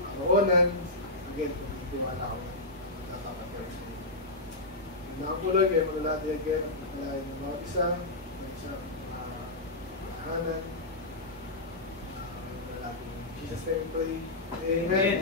karoonan. Again, kung titiwala ako, magtatapat kayo sa inyo. Nakakulay kayo, malalati again, ang pagkalain ng bawat isa, ng isang uh, tahanan. Uh, malalati Jesus name pray. Amen.